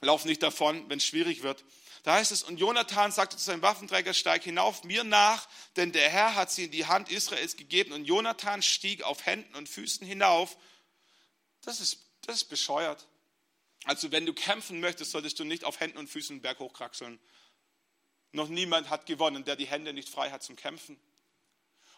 Lauf nicht davon, wenn es schwierig wird. Da heißt es, und Jonathan sagte zu seinem Waffenträger, steig hinauf mir nach, denn der Herr hat sie in die Hand Israels gegeben. Und Jonathan stieg auf Händen und Füßen hinauf. Das ist, das ist bescheuert. Also wenn du kämpfen möchtest, solltest du nicht auf Händen und Füßen den Berg hochkraxeln. Noch niemand hat gewonnen, der die Hände nicht frei hat zum Kämpfen.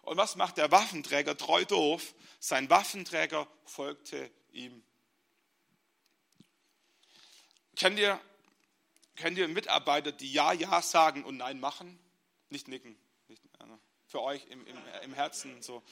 Und was macht der Waffenträger? Treu doof. Sein Waffenträger folgte ihm. Kennt ihr Kennt ihr Mitarbeiter, die Ja, Ja sagen und Nein machen? Nicht nicken. Nicht, für euch im, im, im Herzen so.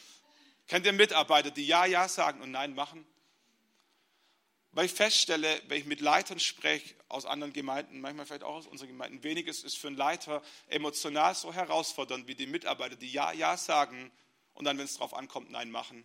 Kennt ihr Mitarbeiter, die Ja, Ja sagen und Nein machen? Weil ich feststelle, wenn ich mit Leitern spreche aus anderen Gemeinden, manchmal vielleicht auch aus unseren Gemeinden, weniges ist für einen Leiter emotional so herausfordernd wie die Mitarbeiter, die Ja, Ja sagen und dann, wenn es darauf ankommt, Nein machen.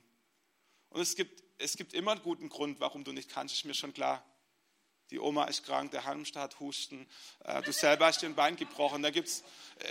Und es gibt, es gibt immer einen guten Grund, warum du nicht kannst, ist mir schon klar die Oma ist krank, der Hamster hat Husten, äh, du selber hast den Bein gebrochen. Da gibt's,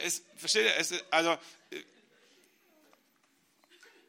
es, versteht ihr, es, also, äh,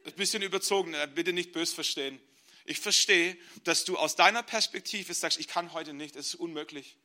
ein bisschen überzogen, äh, bitte nicht bös verstehen. Ich verstehe, dass du aus deiner Perspektive sagst, ich kann heute nicht, es ist unmöglich.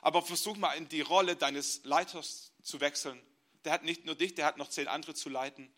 Aber versuch mal in die Rolle deines Leiters zu wechseln. Der hat nicht nur dich, der hat noch zehn andere zu leiten.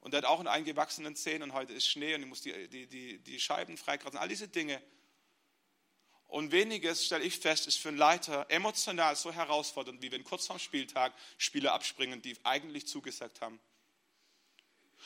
Und der hat auch einen eingewachsenen Zehen und heute ist Schnee und ich muss die, die, die, die Scheiben freikratzen. All diese Dinge. Und weniges, stelle ich fest, ist für einen Leiter emotional so herausfordernd, wie wenn kurz vorm Spieltag Spieler abspringen, die eigentlich zugesagt haben.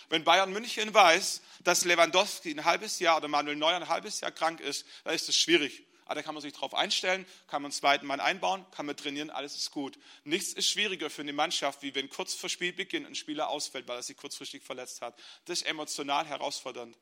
Wenn Bayern München weiß, dass Lewandowski ein halbes Jahr oder Manuel Neuer ein halbes Jahr krank ist, dann ist das schwierig. Aber da kann man sich darauf einstellen, kann man einen zweiten Mann einbauen, kann man trainieren, alles ist gut. Nichts ist schwieriger für eine Mannschaft, wie wenn kurz vor Spielbeginn ein Spieler ausfällt, weil er sich kurzfristig verletzt hat. Das ist emotional herausfordernd.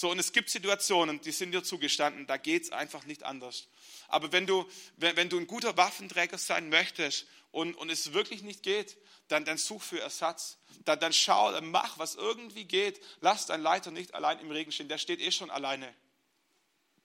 So, und es gibt Situationen, die sind dir zugestanden, da geht es einfach nicht anders. Aber wenn du, wenn, wenn, du ein guter Waffenträger sein möchtest und, und es wirklich nicht geht, dann, dann such für Ersatz. Dann, dann schau, dann mach, was irgendwie geht. Lass deinen Leiter nicht allein im Regen stehen, der steht eh schon alleine.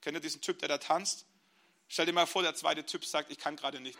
Kennt ihr diesen Typ, der da tanzt? Stell dir mal vor, der zweite Typ sagt, ich kann gerade nicht.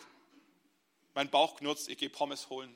Mein Bauch knurzt, ich gehe Pommes holen.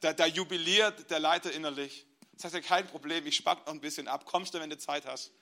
Da, da jubiliert der Leiter innerlich. Sagt er, kein Problem, ich spack noch ein bisschen ab. Kommst du, wenn du Zeit hast?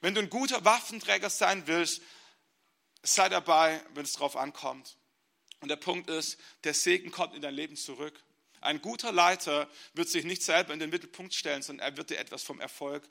Wenn du ein guter Waffenträger sein willst, sei dabei, wenn es drauf ankommt. Und der Punkt ist, der Segen kommt in dein Leben zurück. Ein guter Leiter wird sich nicht selber in den Mittelpunkt stellen, sondern er wird dir etwas vom Erfolg,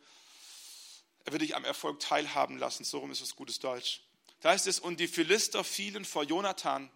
er wird dich am Erfolg teilhaben lassen. So rum ist es gutes Deutsch. Da heißt es, und die Philister fielen vor Jonathan.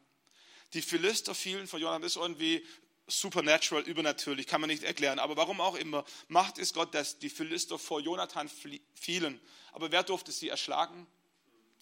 Die Philister fielen vor Jonathan. Das ist irgendwie supernatural, übernatürlich, kann man nicht erklären. Aber warum auch immer, macht es Gott, dass die Philister vor Jonathan fielen. Aber wer durfte sie erschlagen?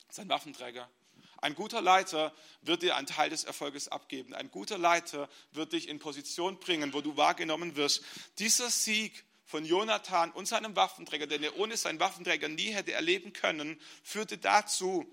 Sein Waffenträger. Ein guter Leiter wird dir einen Teil des Erfolges abgeben. Ein guter Leiter wird dich in Position bringen, wo du wahrgenommen wirst. Dieser Sieg von Jonathan und seinem Waffenträger, den er ohne seinen Waffenträger nie hätte erleben können, führte dazu,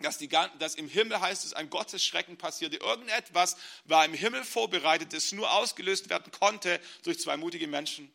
dass, die, dass im Himmel heißt es, ein Gottesschrecken passierte. Irgendetwas war im Himmel vorbereitet, das nur ausgelöst werden konnte durch zwei mutige Menschen.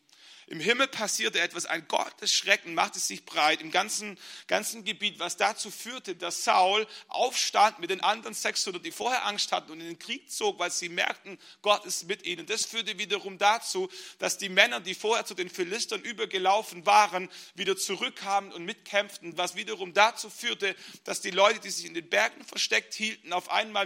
Im Himmel passierte etwas, ein Gottesschrecken machte sich breit im ganzen, ganzen Gebiet, was dazu führte, dass Saul aufstand mit den anderen 600, die vorher Angst hatten und in den Krieg zog, weil sie merkten, Gott ist mit ihnen. Das führte wiederum dazu, dass die Männer, die vorher zu den Philistern übergelaufen waren, wieder zurückkamen und mitkämpften, was wiederum dazu führte, dass die Leute, die sich in den Bergen versteckt hielten, auf einmal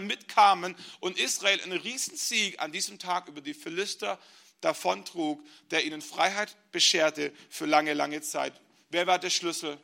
mitkamen und Israel einen Riesensieg an diesem Tag über die Philister davontrug, der ihnen Freiheit bescherte für lange, lange Zeit. Wer war der Schlüssel?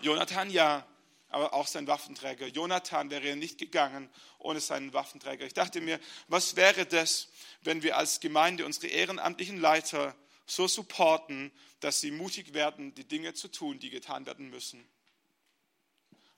Jonathan ja, aber auch sein Waffenträger. Jonathan wäre nicht gegangen ohne seinen Waffenträger. Ich dachte mir, was wäre das, wenn wir als Gemeinde unsere ehrenamtlichen Leiter so supporten, dass sie mutig werden, die Dinge zu tun, die getan werden müssen?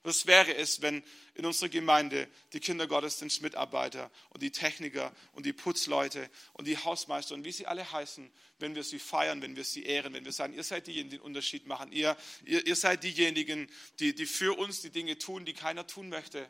Was wäre es, wenn in unserer Gemeinde die Kindergottesdienstmitarbeiter und die Techniker und die Putzleute und die Hausmeister und wie sie alle heißen, wenn wir sie feiern, wenn wir sie ehren, wenn wir sagen, ihr seid diejenigen, die den Unterschied machen, ihr, ihr, ihr seid diejenigen, die, die für uns die Dinge tun, die keiner tun möchte.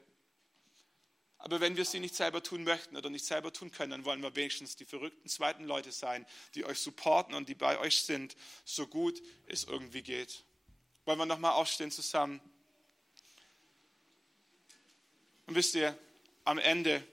Aber wenn wir sie nicht selber tun möchten oder nicht selber tun können, dann wollen wir wenigstens die verrückten zweiten Leute sein, die euch supporten und die bei euch sind, so gut es irgendwie geht. Wollen wir nochmal aufstehen zusammen? Und wisst ihr, am Ende,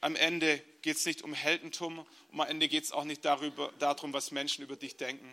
am Ende geht es nicht um Heldentum und am Ende geht es auch nicht darüber, darum, was Menschen über dich denken.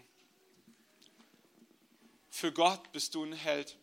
Für Gott bist du ein Held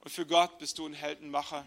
und für Gott bist du ein Heldenmacher.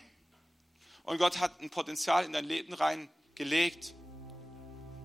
Und Gott hat ein Potenzial in dein Leben reingelegt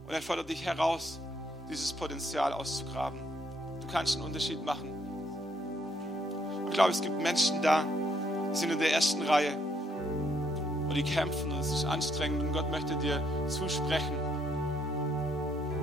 und er fordert dich heraus, dieses Potenzial auszugraben. Du kannst einen Unterschied machen. Und ich glaube, es gibt Menschen da, die sind in der ersten Reihe und die kämpfen und es ist anstrengend und Gott möchte dir zusprechen,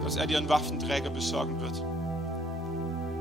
dass er dir einen Waffenträger besorgen wird.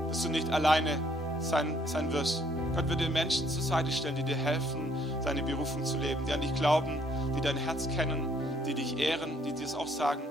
Dass du nicht alleine sein, sein wirst. Gott wird dir Menschen zur Seite stellen, die dir helfen, deine Berufung zu leben, die an dich glauben, die dein Herz kennen, die dich ehren, die dir es auch sagen.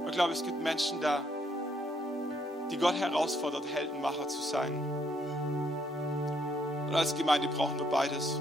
Und ich glaube, es gibt Menschen da, die Gott herausfordert, Heldenmacher zu sein. Und als Gemeinde brauchen wir beides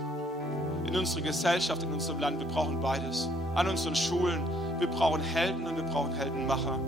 in unserer Gesellschaft, in unserem Land. Wir brauchen beides. An unseren Schulen, wir brauchen Helden und wir brauchen Heldenmacher.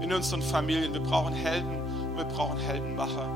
In unseren Familien, wir brauchen Helden und wir brauchen Heldenmacher.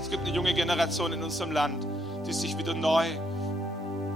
Es gibt eine junge Generation in unserem Land, die sich wieder neu,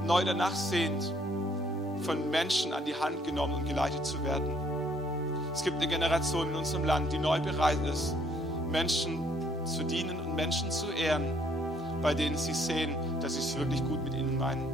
neu danach sehnt, von Menschen an die Hand genommen und geleitet zu werden. Es gibt eine Generation in unserem Land, die neu bereit ist, Menschen zu dienen und Menschen zu ehren, bei denen sie sehen, dass sie es wirklich gut mit ihnen meinen.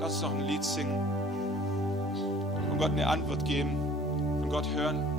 Lass uns noch ein Lied singen und Gott eine Antwort geben, von Gott hören.